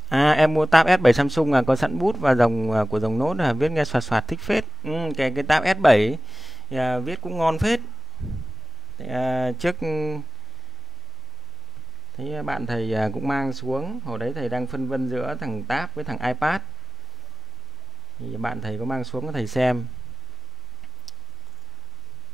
À em mua tab S7 Samsung là có sẵn bút và dòng à, của dòng nốt là viết nghe soạt soạt thích phết. Ừ, cái cái tab S7 à, viết cũng ngon phết. À, trước thấy bạn thầy à, cũng mang xuống hồi đấy thầy đang phân vân giữa thằng tab với thằng iPad thì bạn thầy có mang xuống thầy xem.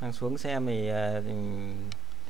Mang xuống xem thì à,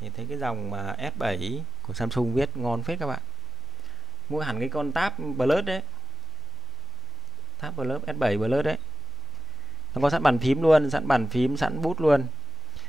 thì thấy cái dòng mà S7 của Samsung viết ngon phết các bạn. Mua hẳn cái con tab Plus đấy. Tab Plus S7 Plus đấy. Nó có sẵn bàn phím luôn, sẵn bàn phím, sẵn bút luôn.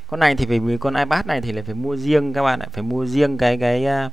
Con này thì phải vì con iPad này thì lại phải mua riêng các bạn ạ. Phải mua riêng cái cái à,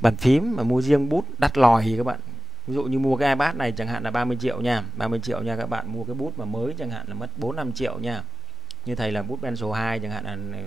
bàn phím mà mua riêng bút đắt lòi thì các bạn ví dụ như mua cái iPad này chẳng hạn là 30 triệu nha. 30 triệu nha, các bạn mua cái bút mà mới chẳng hạn là mất 4 5 triệu nha. Như thầy là bút pencil 2 chẳng hạn là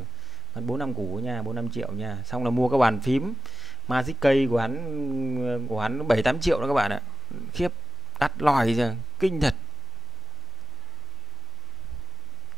mất 4 năm củ nha 4 5 triệu nha. Xong là mua các bàn phím Magic cây của hắn của hắn 7 8 triệu đó các bạn ạ. Khiếp, đắt lòi giờ kinh thật.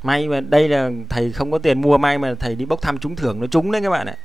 May mà đây là thầy không có tiền mua, may mà thầy đi bốc thăm trúng thưởng nó trúng đấy các bạn ạ.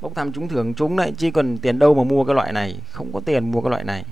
Bốc thăm trúng thưởng trúng đấy, chứ còn tiền đâu mà mua cái loại này. Không có tiền mua cái loại này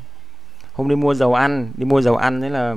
hôm đi mua dầu ăn đi mua dầu ăn đấy là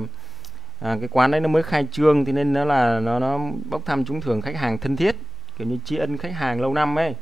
à, cái quán đấy nó mới khai trương thì nên nó là nó nó bốc thăm trúng thưởng khách hàng thân thiết kiểu như tri ân khách hàng lâu năm ấy.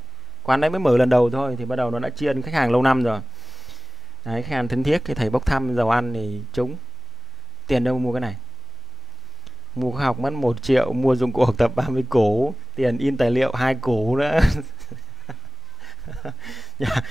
Quán đấy mới mở lần đầu thôi thì bắt đầu nó đã tri ân khách hàng lâu năm rồi. Đấy khách hàng thân thiết thì thầy bốc thăm dầu ăn thì trúng. Tiền đâu mua cái này? Mua khoa học mất 1 triệu mua dụng cụ học tập 30 cổ tiền in tài liệu hai cổ nữa. yeah.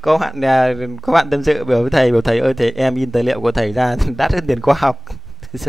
có bạn à, có bạn tâm sự biểu với thầy biểu thầy ơi thầy em in tài liệu của thầy ra đắt hơn tiền khoa học.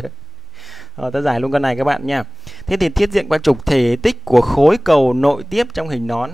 Ờ, Rồi, ta giải luôn con này các bạn nha. Thế thì thiết diện qua trục thể tích của khối cầu nội tiếp trong hình nón.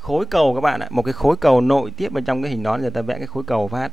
Khối cầu các bạn ạ một cái khối cầu nội tiếp vào trong cái hình nón giờ ta vẽ cái khối cầu phát.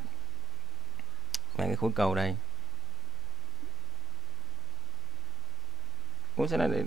Vẽ cái khối cầu đây. Ủa sao lại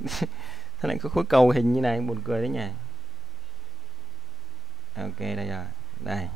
sao lại có khối cầu hình như này? Buồn cười đấy nhỉ ok, đây rồi. Đây.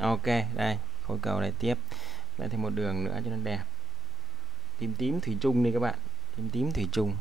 Ok, đây. Khối cầu này tiếp. Lại thêm một đường nữa cho nó đẹp. Tím tím thủy chung đi các bạn. Tím tím thủy chung.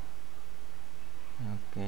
Ok.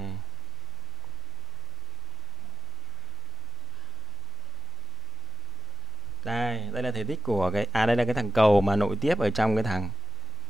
Đây đây là thể tích của cái à đây là cái thằng cầu mà nội tiếp ở trong cái thằng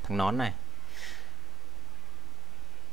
thằng nón này.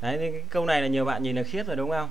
Đấy, cái câu này là nhiều bạn nhìn là khiết rồi, đúng không?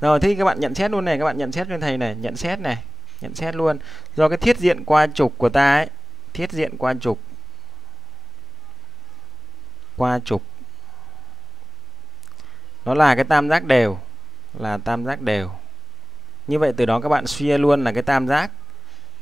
Rồi thì các bạn nhận xét luôn này, các bạn nhận xét lên thầy này, nhận xét này, nhận xét luôn. Do cái thiết diện qua trục của ta ấy, thiết diện qua trục qua trục, nó là cái tam giác đều, là tam giác đều. Như vậy từ đó các bạn suy luôn là cái tam giác.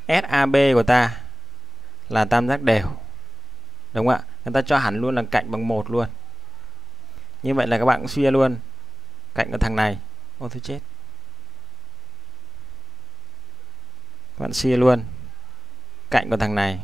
SAB của ta là tam giác đều, đúng không ạ? Người ta cho hẳn luôn là cạnh bằng một luôn. Như vậy là các bạn suy luôn, cạnh của thằng này, ô thôi chết. Các bạn suy luôn, cạnh của thằng này.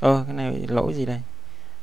Ơ, cái này lỗi gì đây?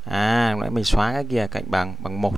À nãy mình xóa cái kia, cạnh bằng bằng một.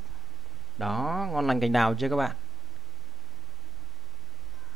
Đó, ngon lành cành đào chưa các bạn?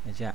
Được chưa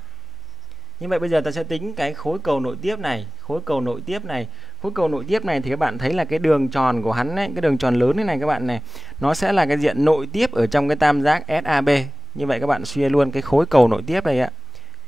như vậy bây giờ ta sẽ tính cái khối cầu nội tiếp này khối cầu nội tiếp này. Khối cầu nội tiếp này thì các bạn thấy là cái đường tròn của hắn ấy, cái đường tròn lớn thế này các bạn này nó sẽ là cái diện nội tiếp ở trong cái tam giác SAB như vậy các bạn suy luôn cái khối cầu nội tiếp đây ạ.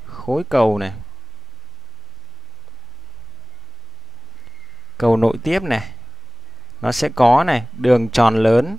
Khối cầu này. Cầu nội tiếp này nó sẽ có này đường tròn lớn.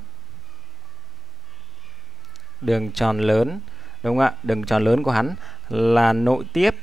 Đường tròn lớn đúng không ạ? Đường tròn lớn của hắn là nội tiếp.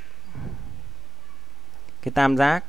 Cái tam giác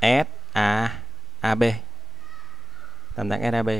SAAB tam giác SAB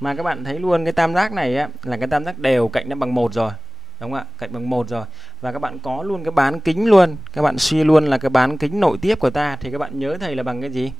mà các bạn thấy luôn cái tam giác này á, là cái tam giác đều cạnh nó bằng một rồi đúng không ạ? Cạnh bằng một rồi. Và các bạn có luôn cái bán kính luôn. Các bạn suy luôn là cái bán kính nội tiếp của ta. Thì các bạn nhớ thầy là bằng cái gì?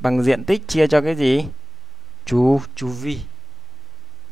Bằng diện tích chia cho cái gì? Chu chu vi.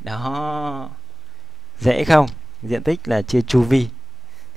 Đó. Dễ không? Diện tích là chia chu vi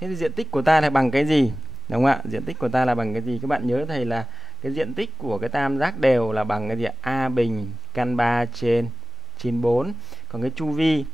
thế thì diện tích của ta là bằng cái gì? Đúng không ạ? Diện tích của ta là bằng cái gì? Các bạn nhớ thầy là cái diện tích của cái tam giác đều là bằng cái gì ạ? a bình căn 3 trên 94 còn cái chu vi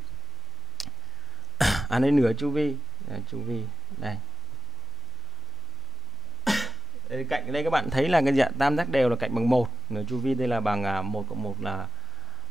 à đây nửa chu vi. Đây, chu vi. Đây. Đây, cạnh đây các bạn thấy là cái dạng tam giác đều là cạnh bằng một. Nửa chu vi đây là bằng à, 1 cộng 1 là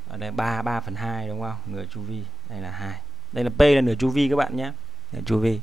ở đây 3 3 phần 2 đúng không? Nửa chu vi. Đây là 2 đây là P là nửa chu vi các bạn nhé. Nửa chu vi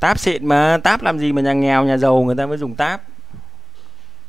táp xịn mà táp làm gì mà nhà nghèo nhà giàu người ta mới dùng táp.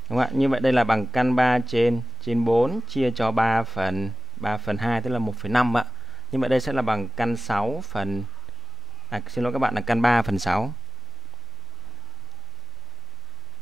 Đúng không ạ? Như vậy đây là bằng căn 3 trên trên 4 chia cho 3 phần 3 phần 2 tức là 1,5 ạ. Nhưng mà đây sẽ là bằng căn 6 phần à, xin lỗi các bạn là căn 3 phần 6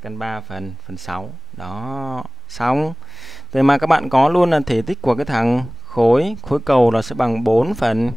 căn 3 phần phần 6 đó xong. Vậy mà các bạn có luôn là thể tích của cái thằng khối khối cầu là sẽ bằng 4 phần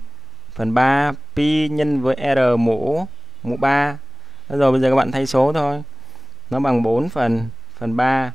phần 3 pi nhân với r mũ mũ 3 rồi bây giờ các bạn thay số thôi. Nó bằng 4 phần phần 3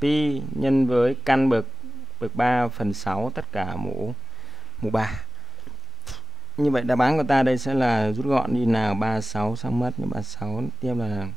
pi nhân với căn bậc bậc 3 phần 6 tất cả mũ mũ 3 như vậy đáp án của ta đây sẽ là rút gọn đi nào 36 xong mất. Như 36 tiếp là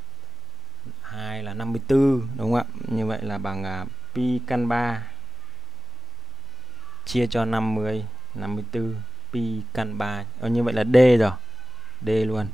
2 là 54 đúng không ạ? Như vậy là bằng uh, pi căn 3 chia cho 50 54 pi căn 3 ờ, như vậy là D rồi. D luôn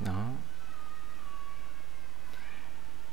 đó.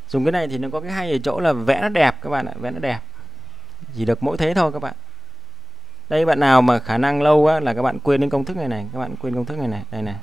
Dùng cái này thì nó có cái hay ở chỗ là vẽ nó đẹp các bạn ạ vẽ nó đẹp. Chỉ được mỗi thế thôi các bạn. Đây bạn nào mà khả năng lâu á, là các bạn quên đến công thức này này các bạn quên công thức này này đây này.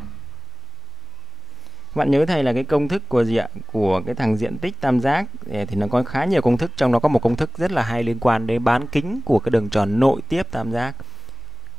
Các bạn nhớ thầy là cái công thức của gì ạ? Của cái thằng diện tích tam giác thì nó có khá nhiều công thức trong đó có một công thức rất là hay liên quan đến bán kính của cái đường tròn nội tiếp tam giác.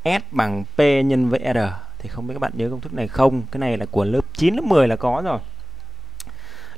S bằng P nhân với R thì không biết các bạn nhớ công thức này không? Cái này là của lớp 9 lớp 10 là có rồi.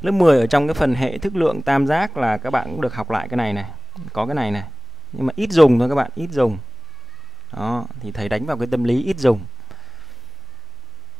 Lớp 10 ở trong cái phần hệ thức lượng tam giác là các bạn cũng được học lại cái này này. Có cái này này. Nhưng mà ít dùng thôi các bạn, ít dùng. Đó, thì thầy đánh vào cái tâm lý ít dùng.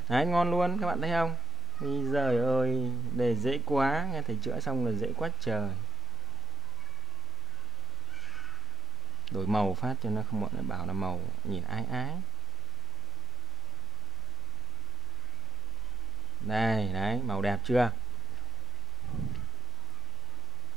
Đấy, ngon luôn, các bạn thấy không? Bây giờ ơi, đề dễ quá, nghe thầy chữa xong là dễ quá trời. Đổi màu phát cho nó, không mọi người bảo là màu nhìn ái ái. Đây, đấy, màu đẹp chưa?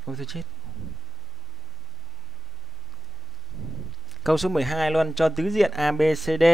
Ôi, tôi chết. Câu số 12 luôn, cho tứ diện ABCD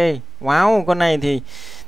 wow, con này thì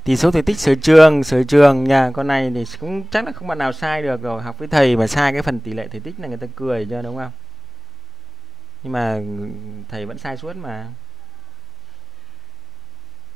tỷ số thể tích sở trường sở trường nhà con này thì cũng chắc là không bạn nào sai được rồi. Học với thầy mà sai cái phần tỷ lệ thể tích này người ta cười cho đúng không? Nhưng mà thầy vẫn sai suốt mà.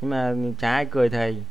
Nhưng mà chả ai cười thầy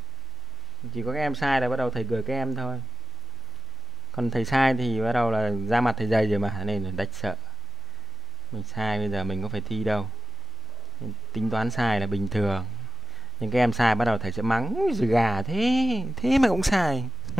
chỉ có các em sai là bắt đầu thầy cười các em thôi. Còn thầy sai thì bắt đầu là ra mặt thầy dày rồi mà nên là đạch sợ. Mình sai bây giờ mình có phải thi đâu. Tính toán sai là bình thường. Nhưng các em sai bắt đầu thầy sẽ mắng rồi gà thế thế mà cũng sai.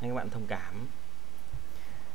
Nên các bạn thông cảm.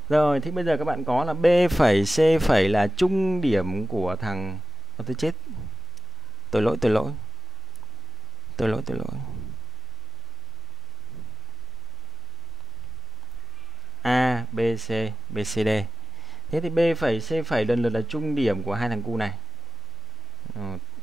Rồi thì bây giờ các bạn có là b phẩy c phẩy là trung điểm của thằng Ô, tôi chết tôi lỗi tôi lỗi. Tôi lỗi tôi lỗi. A, b, c b, c, d. Thế thì b phẩy c phẩy lần lượt là trung điểm của hai thằng cu này.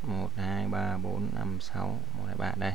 Một hai, ba, bốn, năm, sáu, một, hai, ba. Đây.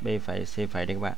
B phẩy c phẩy đây các bạn.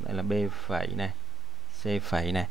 Đây là b phẩy này. C phẩy này.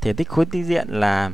Thể tích khối tích diện là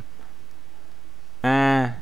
a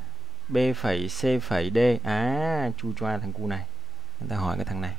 b phẩy c phẩy d à chu choa thằng cu này người ta hỏi cái thằng này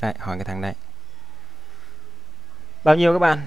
Đây, hỏi cái thằng này. Bao nhiêu các bạn?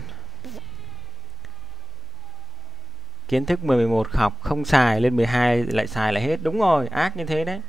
Kiến thức 11 học không xài lên 12 lại xài lại hết. Đúng rồi, ác như thế đấy.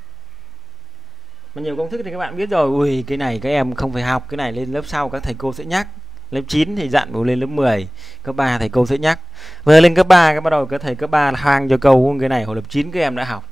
Mà nhiều công thức thì các bạn biết rồi, ui cái này các em không phải học, cái này lên lớp sau các thầy cô sẽ nhắc. Lớp 9 thì dặn bố lên lớp 10, cấp 3 thầy cô sẽ nhắc. Vừa lên cấp 3 các bắt đầu các thầy cấp 3 là hoang cho câu cái này hồi lớp 9 các em đã học.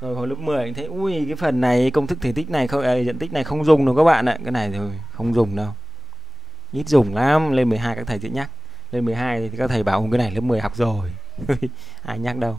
Rồi hồi lớp 10 thấy ui cái phần này công thức thể tích này không à, diện tích này không dùng đâu các bạn ạ. Cái này thôi không dùng đâu. Ít dùng lắm lên 12 các thầy sẽ nhắc. Lên 12 thì các thầy bảo cái này lớp 10 học rồi. Ai nhắc đâu.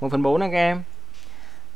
Một phần 4 này các em.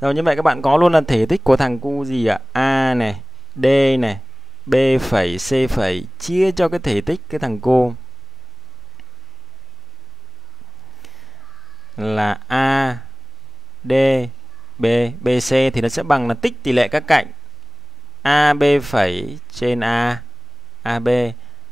Rồi như vậy các bạn có luôn là thể tích của thằng cu gì ạ? À? a này d này b phẩy c phẩy chia cho cái thể tích cái thằng cô là a d B, BC thì nó sẽ bằng là tích tỷ lệ các cạnh AB phẩy trên A, AB,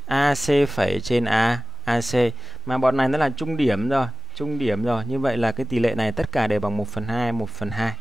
AC phẩy trên A, AC. Mà bọn này nó là trung điểm rồi, trung điểm rồi. Như vậy là cái tỷ lệ này tất cả đều bằng 1 phần 2, 1 phần 2.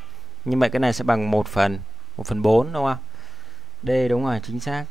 Như vậy cái này sẽ bằng 1 phần, 1 phần 4 đúng không? D đúng rồi, chính xác.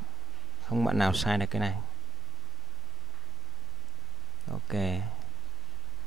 Không bạn nào sai được cái này. Ok.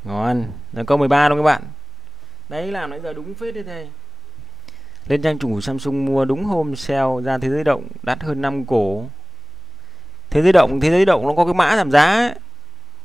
Ngon. là câu 13 luôn các bạn đấy làm nãy giờ đúng phết đấy thầy lên trang chủ Samsung mua đúng hôm sale ra thế giới động đắt hơn 5 cổ thế giới động thế giới động nó có cái mã giảm giá ấy.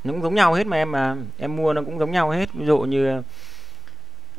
nó cũng giống nhau hết mà em mà em mua nó cũng giống nhau hết ví dụ như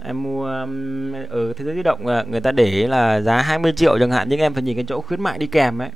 em mua um, ở thế giới di động à, người ta để là giá 20 triệu chẳng hạn, nhưng em phải nhìn cái chỗ khuyến mại đi kèm ấy.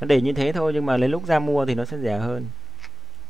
Nó để như thế thôi, nhưng mà đến lúc ra mua thì nó sẽ rẻ hơn.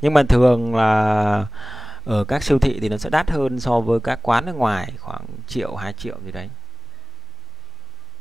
Nhưng mà thường là ở các siêu thị thì nó sẽ đắt hơn so với các quán ở ngoài, khoảng triệu 2 triệu gì đấy.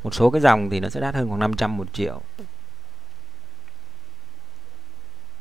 Một số cái dòng thì nó sẽ đắt hơn khoảng 500 một triệu.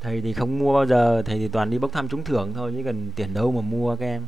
Thầy thì không mua bao giờ, thầy thì toàn đi bốc thăm trúng thưởng thôi, chứ cần tiền đâu mà mua các em.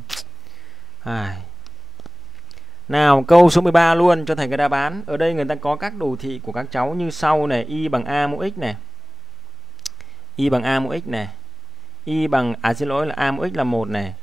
Ai. nào, câu số 13 luôn, cho thầy cái đáp án. Ở đây người ta có các đồ thị của các cháu như sau này. Y bằng a mũ x này. Y bằng a mũ x này. Y bằng à xin lỗi, là a mũ x là một này.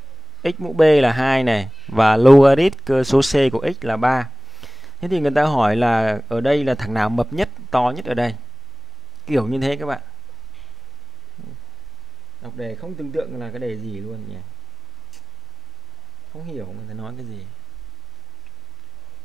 X mũ b là hai này. Và logarit cơ số c của x là 3 thế thì người ta hỏi là ở đây là thằng nào mập nhất, to nhất ở đây? Kiểu như thế các bạn. Đọc đề không tưởng tượng là cái đề gì luôn nhỉ không hiểu người ta nói cái gì.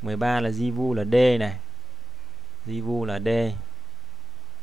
13 là di vu là D này. Di vu là D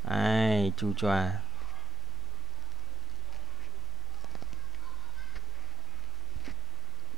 ai, chu choa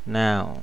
nào.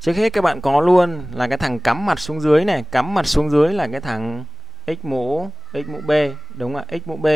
Trước hết các bạn có luôn là cái thằng cắm mặt xuống dưới này. Cắm mặt xuống dưới là cái thằng x mũ x mũ b, đúng không ạ? X mũ b.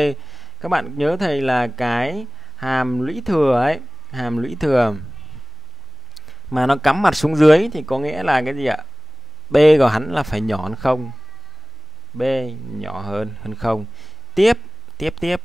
Các bạn nhớ thầy là cái hàm lũy thừa ấy, hàm lũy thừa mà nó cắm mặt xuống dưới thì có nghĩa là cái gì ạ? B của hắn là phải nhỏ hơn không? B nhỏ hơn hơn không? Tiếp tiếp tiếp.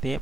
Tiếp.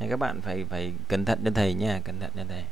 Này, các bạn phải phải cẩn thận đến thầy nha, cẩn thận đến thầy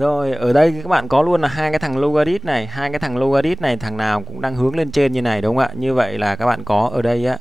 rồi ở đây các bạn có luôn là hai cái thằng logarit này hai cái thằng logarit này thằng nào cũng đang hướng lên trên như này đúng không ạ? Như vậy là các bạn có ở đây á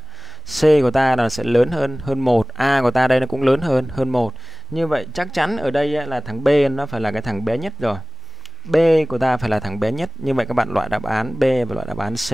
C của ta là sẽ lớn hơn hơn một A của ta đây nó cũng lớn hơn hơn một. Như vậy chắc chắn ở đây á, là thằng B nó phải là cái thằng bé nhất rồi. B của ta phải là thằng bé nhất. Như vậy các bạn loại đáp án B và loại đáp án C.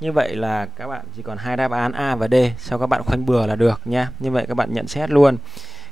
Như vậy là các bạn chỉ còn hai đáp án A và D sau các bạn khoanh bừa là được nha. Như vậy các bạn nhận xét luôn.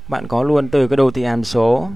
Bạn có luôn từ cái đồ thị hàm số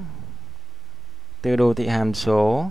từ đồ thị hàm số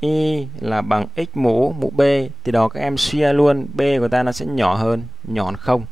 y là bằng x mũ mũ b thì đó các em suy ra luôn. B của ta nó sẽ nhỏ hơn nhọn không.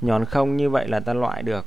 Nhọn không như vậy là ta loại được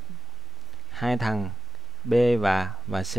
hai thằng b và và c.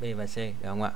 B và c được không ạ?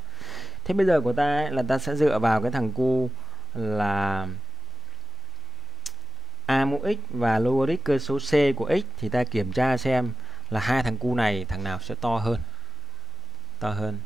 Thế bây giờ của ta ấy, là ta sẽ dựa vào cái thằng cu là a mũ x và logarit cơ số c của x thì ta kiểm tra xem là hai thằng cu này thằng nào sẽ to hơn to hơn.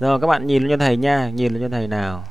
Rồi các bạn nhìn lên cho thầy nha nhìn lên cho thầy nào.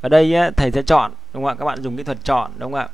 Ở đây á, thầy sẽ chọn đúng không ạ? Các bạn dùng kỹ thuật chọn đúng không ạ?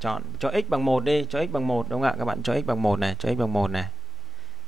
Chọn cho x bằng 1 đi cho x bằng 1 đúng không ạ? Các bạn cho x bằng 1 này cho x bằng 1 này.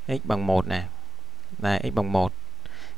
X bằng 1 này. Này x bằng 1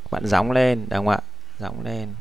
các bạn gióng lên đúng không ạ? Gióng lên.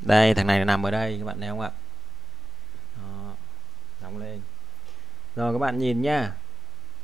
Đây thằng này nằm ở đây các bạn thấy không ạ? Đó, gióng lên rồi, các bạn nhìn nha.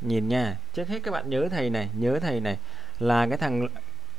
Nhìn nha. Trước hết các bạn nhớ thầy này, nhớ thầy này là cái thằng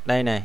đây này,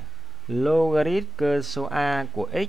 logarit cơ số a của x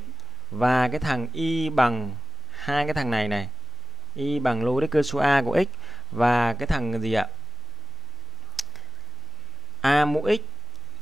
và cái thằng y bằng hai cái thằng này này. Y bằng logarit cơ số a của x và cái thằng gì ạ? A mũ x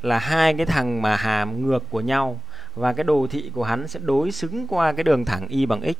là hai cái thằng mà hàm ngược của nhau và cái đồ thị của hắn sẽ đối xứng qua cái đường thẳng y bằng x.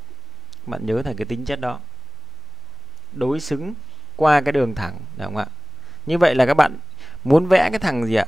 Bạn nhớ thầy cái tính chất đó đối xứng qua cái đường thẳng, được không ạ? Như vậy là các bạn muốn vẽ cái thằng gì ạ?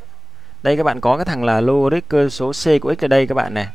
Đây các bạn có cái thằng là logarit cơ số c của x ở đây các bạn này.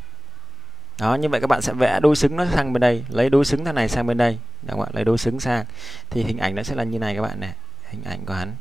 Đó, như vậy các bạn sẽ vẽ đối xứng nó sang bên đây, lấy đối xứng thằng này sang bên đây đúng không ạ? Lấy đối xứng sang. Thì hình ảnh nó sẽ là như này các bạn này. Hình ảnh của hắn.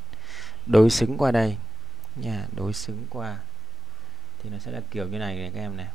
Đối xứng qua đây. Nha, đối xứng qua. Thì nó sẽ là kiểu như này này các em này.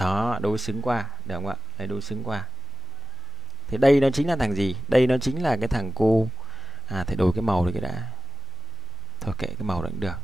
Đó đối xứng qua được không ạ? Đây đối xứng qua. Thì đây nó chính là thằng gì? Đây nó chính là cái thằng cô à thì đổi cái màu đi cái đã. Thôi kệ cái màu cũng được.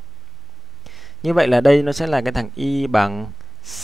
Như vậy là đây nó sẽ là cái thằng y bằng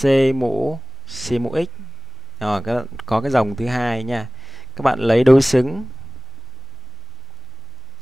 c mũ c mũ x. Rồi có, có cái dòng thứ hai nha. Các bạn lấy đối xứng.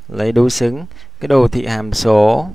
Lấy đối xứng. Cái đồ thị hàm số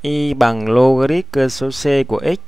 y bằng logarit cơ số c của x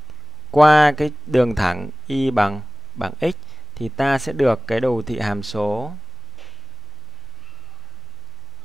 qua cái đường thẳng y bằng bằng x thì ta sẽ được cái đồ thị hàm số.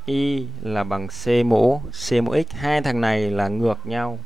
Y là bằng c mũ c mũ x. Hai thằng này là ngược nhau,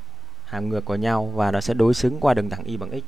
hàm ngược của nhau và nó sẽ đối xứng qua đường thẳng y bằng x.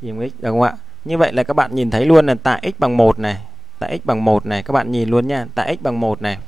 Y bằng x được không ạ? Như vậy là các bạn nhìn thấy luôn là tại x bằng 1 này tại x bằng 1 này. Các bạn nhìn luôn nha tại x bằng 1 này.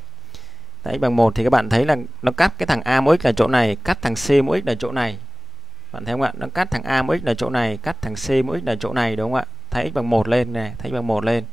Tại x bằng 1 thì các bạn thấy là nó cắt cái thằng a mũ x là chỗ này, cắt thằng c mũ x là chỗ này bạn thấy không ạ? Nó cắt thằng a mũ x là chỗ này, cắt thằng c mũ x là chỗ này, đúng không ạ? Thay x bằng một lên này, thay x bằng một lên.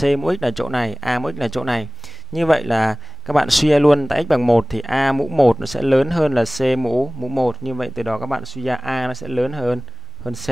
C mũ x là chỗ này, a mũ x là chỗ này. Như vậy là các bạn suy ra luôn, tại x bằng 1 thì a mũ 1 nó sẽ lớn hơn là c mũ mũ 1 như vậy từ đó các bạn suy ra a nó sẽ lớn hơn hơn c.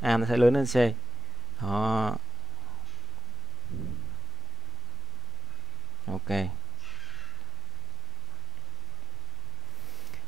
A nó sẽ lớn hơn c. Đó. Ok.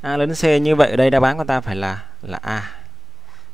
A lớn c như vậy ở đây đáp án của ta phải là là a.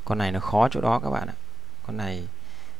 Con này nó khó chỗ đó các bạn ạ. Con này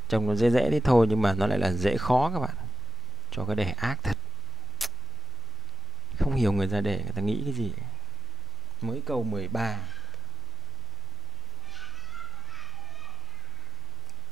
trông nó dễ dễ thế thôi nhưng mà nó lại là dễ khó các bạn. Cho cái đề ác thật. Không hiểu người ra đề, người ta nghĩ cái gì. Mới câu 13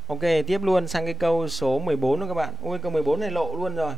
Ok, tiếp luôn sang cái câu số 14 nữa các bạn. Ôi câu 14 này lộ luôn rồi.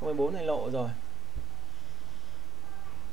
Câu 14 này lộ rồi.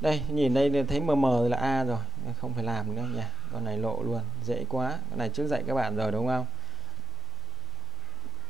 Đây, nhìn đây thấy mờ mờ là A rồi Không phải làm nữa nha. Con này lộ luôn, Dễ quá. Con này trước dạy các bạn rồi đúng không?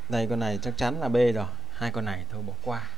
Đây, con này chắc chắn là B rồi. Hai con này thôi, bỏ qua.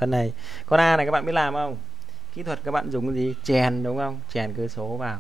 Con này, Con A này các bạn biết làm không? Kỹ thuật các bạn dùng cái gì? Chèn đúng không? Chèn cơ số vào.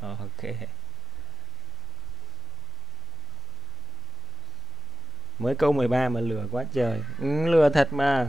Ok. Mới câu 13 mà lừa quá trời. Ừ, lừa thật mà.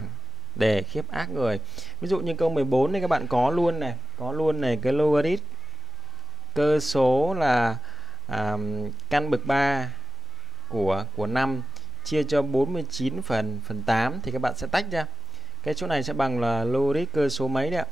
Để khiếp ác người. Ví dụ như câu 14 này các bạn có luôn này có luôn này cái logarit. Cơ số là à, căn bậc 3 của của 5 chia cho 49 phần phần 8 thì các bạn sẽ tách ra. Cái chỗ này sẽ bằng là logarit cơ số mấy đấy ạ?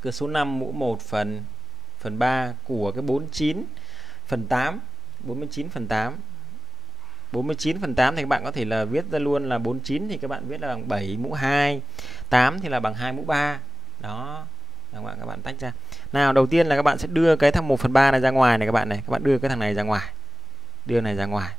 Cơ số 5 mũ 1 phần phần 3 của cái 49 phần 8 49 phần 8 49 phần 8 thì các bạn có thể là viết ra luôn là 49 thì các bạn viết là bằng 7 mũ 2 8 thì là bằng 2 mũ 3 đó, các bạn các bạn tách ra. Nào, đầu tiên là các bạn sẽ đưa cái thằng 1 phần 3 này ra ngoài này các bạn này. Các bạn đưa cái thằng này ra ngoài. Đưa này ra ngoài.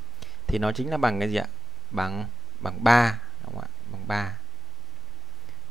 Thì nó chính là bằng cái gì ạ? Bằng bằng 3 đúng không ạ? Bằng 3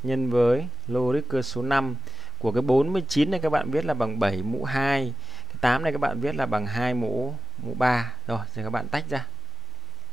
nhân với logic số 5 của cái 49 này các bạn viết là bằng 7 mũ 2 cái 8 này các bạn viết là bằng 2 mũ mũ 3 rồi thì các bạn tách ra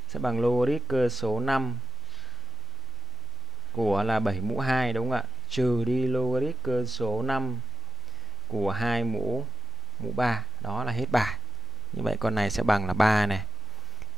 sẽ bằng logarit cơ số 5 của là 7 mũ 2 đúng không ạ? Trừ đi logarit cơ số 5 của 2 mũ mũ 3 đó là hết bài. Như vậy con này sẽ bằng là 3 này.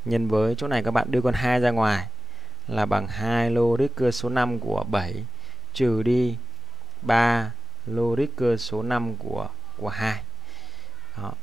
Nhân với chỗ này các bạn đưa con 2 ra ngoài là bằng 2 logarit cơ số 5 của 7 trừ đi 3 logic cơ số 5 của của 2 đó.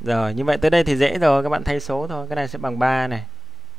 Rồi, như vậy tới đây thì dễ rồi, các bạn thay số thôi, cái này sẽ bằng 3 này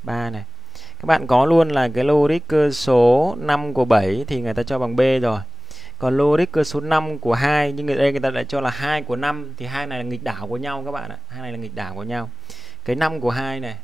3 này. Các bạn có luôn là cái logic cơ số 5 của 7 thì người ta cho bằng B rồi. Còn logic cơ số 5 của 2 nhưng người đây người ta lại cho là 2 của 5 thì hai này là nghịch đảo của nhau các bạn ạ. Hai này là nghịch đảo của nhau. Cái 5 của 2 này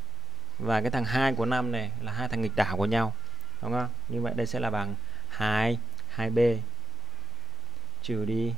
và cái thằng 2 của 5 này là hai thằng nghịch đảo của nhau, đúng không? Như vậy đây sẽ là bằng 2 2b trừ đi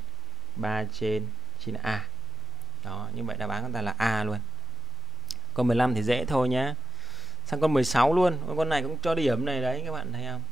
3 trên 9a đó, như vậy đáp án của ta là a luôn. Con 15 thì dễ thôi nhá. Sang con 16 luôn. Con này cũng cho điểm này đấy, các bạn thấy không?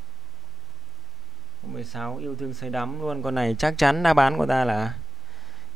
Con 16 yêu thương say đắm luôn. Con này chắc chắn đáp án của ta là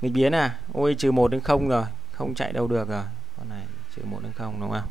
nghịch biến à. Ôi, trừ 1 đến 0 rồi. Không chạy đâu được rồi. Con này trừ 1 đến 0 đúng không?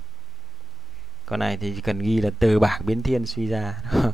Con này thì chỉ cần ghi là từ bảng biến thiên suy ra.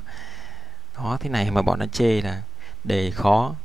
Đó, thế này mà bọn nó chê là đề khó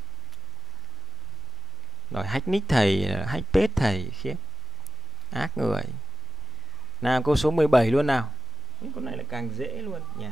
rồi hack nick thầy hack page thầy khiếp. Ác người. Nào câu số 17 luôn nào. Con này là càng dễ luôn. Nhỉ.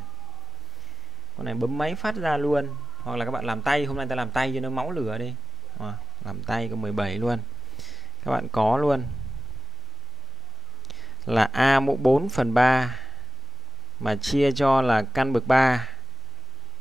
Con này bấm máy phát ra luôn. Hoặc là các bạn làm tay hôm nay ta làm tay cho nó máu lửa đi. À, làm tay có 17 luôn. Các bạn có luôn. Là a mũ 4 phần 3 mà chia cho là căn bậc 3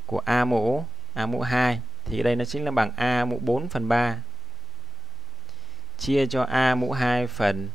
của a mũ a mũ 2 thì đây nó chính là bằng a mũ 4 phần 3 chia cho a mũ 2 phần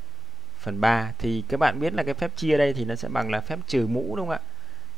phần 3 thì các bạn biết là cái phép chia đây thì nó sẽ bằng là phép trừ mũ, đúng không ạ?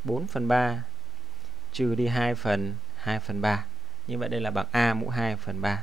4 phần 3 trừ đi 2 phần 2 phần 3 như vậy đây là bằng a mũ 2 phần 3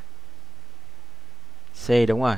C, đúng rồi.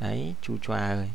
Đấy chú choa ơi.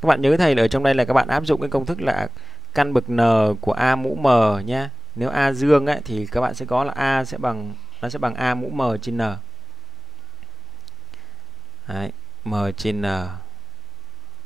Các bạn nhớ thầy là ở trong đây là các bạn áp dụng cái công thức là căn bậc n của a mũ m nhé nếu a dương ấy thì các bạn sẽ có là a sẽ bằng, nó sẽ bằng a mũ m trên n. Đấy, m trên n.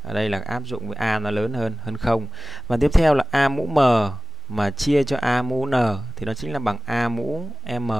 Ở đây là áp dụng với a nó lớn hơn hơn không. Và tiếp theo là a mũ m mà chia cho a mũ n thì nó chính là bằng a mũ m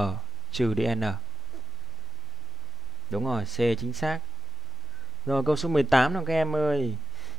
trừ đi n. Đúng rồi c chính xác. Rồi câu số 18 nào các em ơi?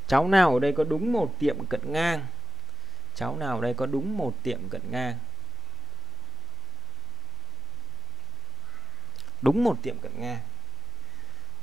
Cháu nào ở đây có đúng một tiệm cận ngang? Cháu nào ở đây có đúng một tiệm cận ngang? Đúng một tiệm cận ngang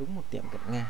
đúng một tiệm cận ngang.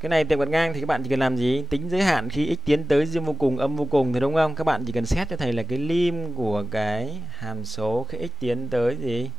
Cái này tiệm cận ngang thì các bạn chỉ cần làm gì? Tính giới hạn, khi x tiến tới dương vô cùng, âm vô cùng thì đúng không? Các bạn chỉ cần xét cho thầy là cái lim của cái hàm số khi x tiến tới gì?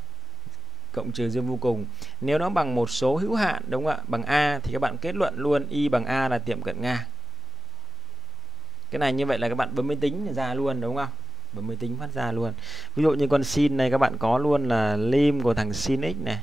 Cộng trừ dương vô cùng. Nếu nó bằng một số hữu hạn, đúng không ạ? Bằng a thì các bạn kết luận luôn y bằng a là tiệm cận ngang. Cái này như vậy là các bạn bấm máy tính ra luôn, đúng không? Bấm máy tính phát ra luôn. Ví dụ như con sin này các bạn có luôn là lim của thằng sin x này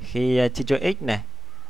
khi à, chia cho x này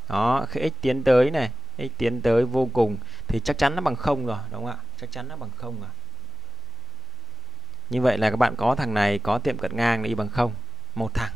đó khi x tiến tới này x tiến tới vô cùng thì chắc chắn nó bằng không rồi đúng không ạ? Chắc chắn nó bằng không rồi. Như vậy là các bạn có thằng này có tiệm cận ngang là y bằng không? Một thằng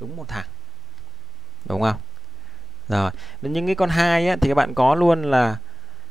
đúng một thằng đúng không? Rồi đến những cái con hai á, thì các bạn có luôn là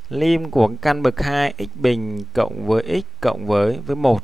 lim của căn bậc 2 x bình cộng với x cộng với với một.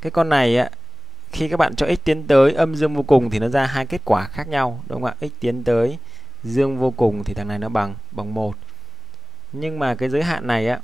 Cái con này á, khi các bạn cho x tiến tới, âm dương vô cùng thì nó ra hai kết quả khác nhau, đúng không ạ? X tiến tới, dương vô cùng thì thằng này nó bằng bằng một. Nhưng mà cái giới hạn này á,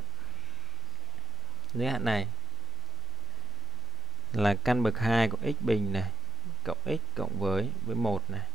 giới hạn này là căn bậc 2 của x bình này, cộng x cộng với với một này.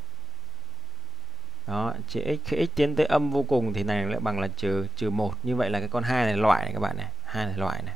Đó chỉ x, khi x tiến tới âm vô cùng thì này lại bằng là trừ trừ một. Như vậy là cái con hai này loại này các bạn này, hai này loại này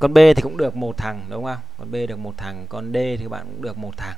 con b thì cũng được một thằng, đúng không? Con b được một thằng, con d thì bạn cũng được một thằng.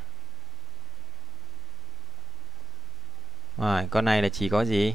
Rồi, con này là chỉ có gì?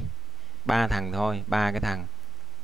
Ba thằng thôi, ba cái thằng.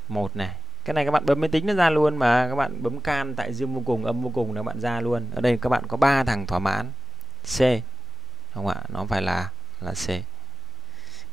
Một này. Cái này các bạn bấm máy tính nó ra luôn mà, các bạn bấm can tại dương vô cùng, âm vô cùng là các bạn ra luôn. Ở đây các bạn có ba thằng thỏa mãn. C. Không ạ, nó phải là là c.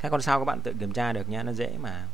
Các con sau các bạn tự kiểm tra được nhé nó dễ mà.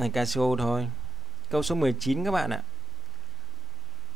Này, Casio thôi. Câu số 19 các bạn ạ.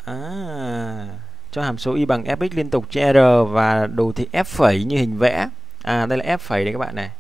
À cho hàm số y bằng fx liên tục cho r và đồ thị f phẩy như hình vẽ. À đây là f phẩy đấy các bạn này.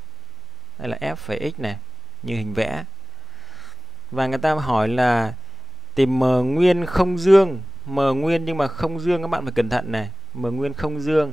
Đây là f phẩy x này, như hình vẽ. Và người ta hỏi là tìm m nguyên không dương. M nguyên nhưng mà không dương các bạn phải cẩn thận này. M nguyên không dương.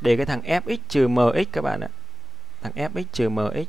Để cái thằng fx trừ mx các bạn ạ. Thằng fx trừ mx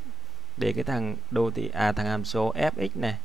để cái thằng đồ thị à thằng hàm số fx này,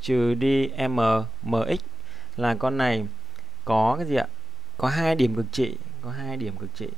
trừ đi m mx là con này có cái gì ạ? Có hai điểm cực trị, có hai điểm cực trị.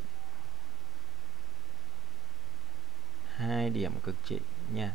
Hai điểm cực trị nha.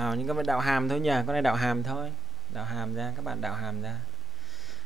Wow, những cái đạo hàm thôi nhỉ, con này đạo hàm thôi. Đạo hàm ra, các bạn đạo hàm ra.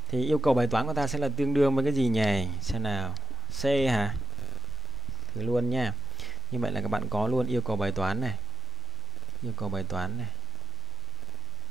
Thì yêu cầu bài toán của ta sẽ là tương đương với cái gì nhỉ? Xem nào. C hả? Thử luôn nha. Như vậy là các bạn có luôn yêu cầu bài toán này. Yêu cầu bài toán này.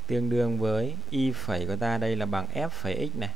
Tương đương với y phẩy của ta đây là bằng f phẩy x này.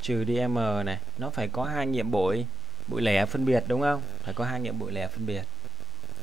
Trừ đi m này, nó phải có hai nghiệm bội bội lẻ phân biệt đúng không? Phải có hai nghiệm bội lẻ phân biệt.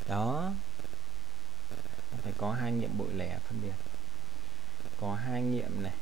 Đó, phải có hai nghiệm bội lẻ phân biệt. Có hai nghiệm này.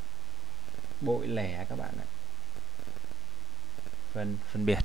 Bội lẻ các bạn ạ. Phân phân biệt.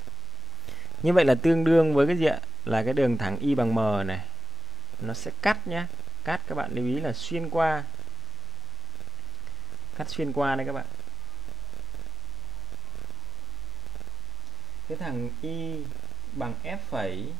Như vậy là tương đương với cái gì ạ? Là cái đường thẳng y bằng m này. Nó sẽ cắt nhé cắt các bạn lưu ý là xuyên qua. Cắt xuyên qua đây các bạn. Cái thằng y bằng f phẩy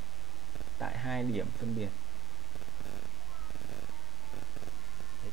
tại hai điểm phân biệt.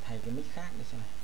Thay cái mic khác để xem này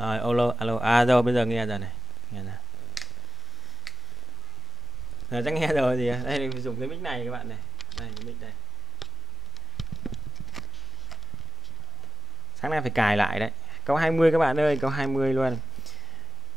rồi alo alo à rồi, bây giờ nghe rồi này. Nghe nè rồi, chắc nghe rồi thì à, đây dùng cái mic này các bạn này. Đây, cái mic đây. Sáng nay phải cài lại đấy. Câu 20 các bạn ơi câu 20 luôn.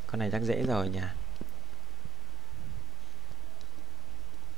Con này chắc dễ rồi nhỉ.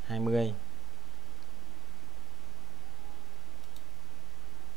20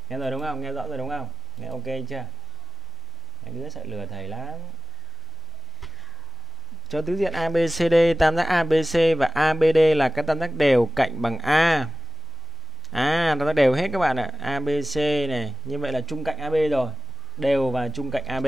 nghe rồi đúng không? Nghe rõ rồi đúng không? Nghe ok chưa? Mấy đứa sợ lừa thầy lắm. Cho tứ diện ABCD tam giác ABC và ABD là các tam giác đều cạnh bằng A. À tam giác đều hết các bạn ạ. ABC này. Như vậy là chung cạnh AB rồi. Đều và chung cạnh AB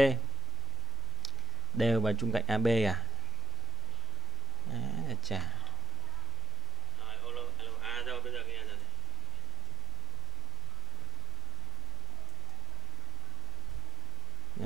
đều và chung cạnh AB à, à chả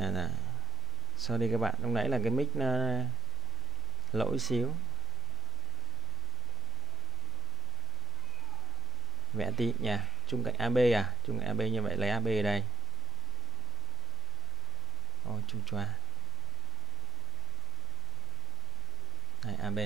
à, là sorry các bạn. Lúc nãy là cái mic nó lỗi xíu. Vẽ tí nha chung cạnh AB à? Chung cạnh AB như vậy lấy AB ở đây. Ô chu choa này AB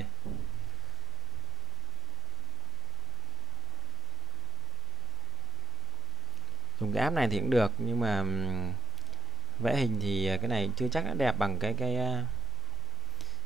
dùng cái app này thì cũng được nhưng mà vẽ hình thì à, cái này chưa chắc đã đẹp bằng cái cái à,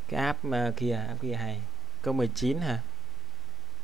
cái app à, kia app kia hay. Câu 19 hả?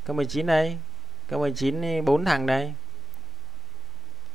Câu 19 đây. Câu 19 bốn thằng đây.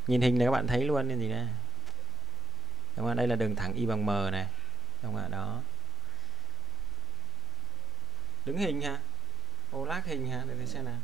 Nhìn hình này các bạn thấy luôn nên gì đây? Đúng không? Đây là đường thẳng y bằng m này. Đúng không ạ? Đó. Đứng hình ha ô lát hình ha để xem nào.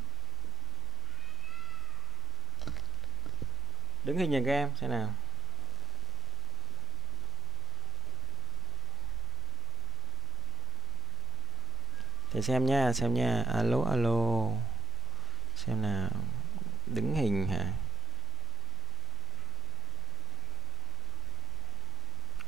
Đứng hình nhà các em, xem nào. Thì xem nha xem nha. Alo alo. Xem nào. Đứng hình hả?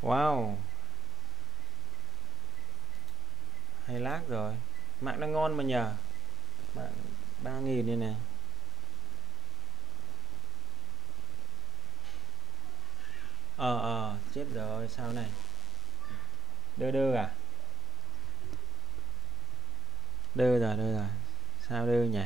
Wow. Hay lát rồi. Mạng nó ngon mà nhờ. Mạng ba nghìn đây này ờ ờ. Chết rồi. Sao này? Đơ đơ à? Đưa rồi đưa rồi. Sao đưa nhỉ?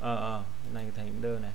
Ờ ờ này thầy cũng đưa này.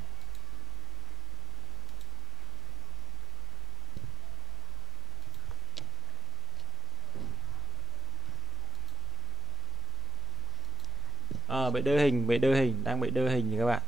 Ờ à, bị đưa hình bị đưa hình đang bị đưa hình thì các bạn.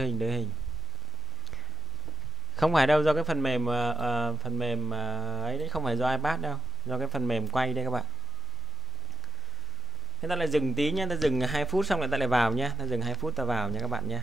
Đưa hình đưa hình. Không phải đâu do cái phần mềm uh, phần mềm uh, ấy đấy không phải do ipad đâu. Do cái phần mềm quay đây các bạn. Thế ta lại dừng tí nhé ta dừng 2 phút xong lại ta lại vào nhé ta dừng 2 phút ta vào nha các bạn nhé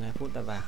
2 phút ta vào.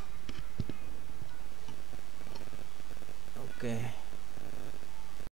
Ok.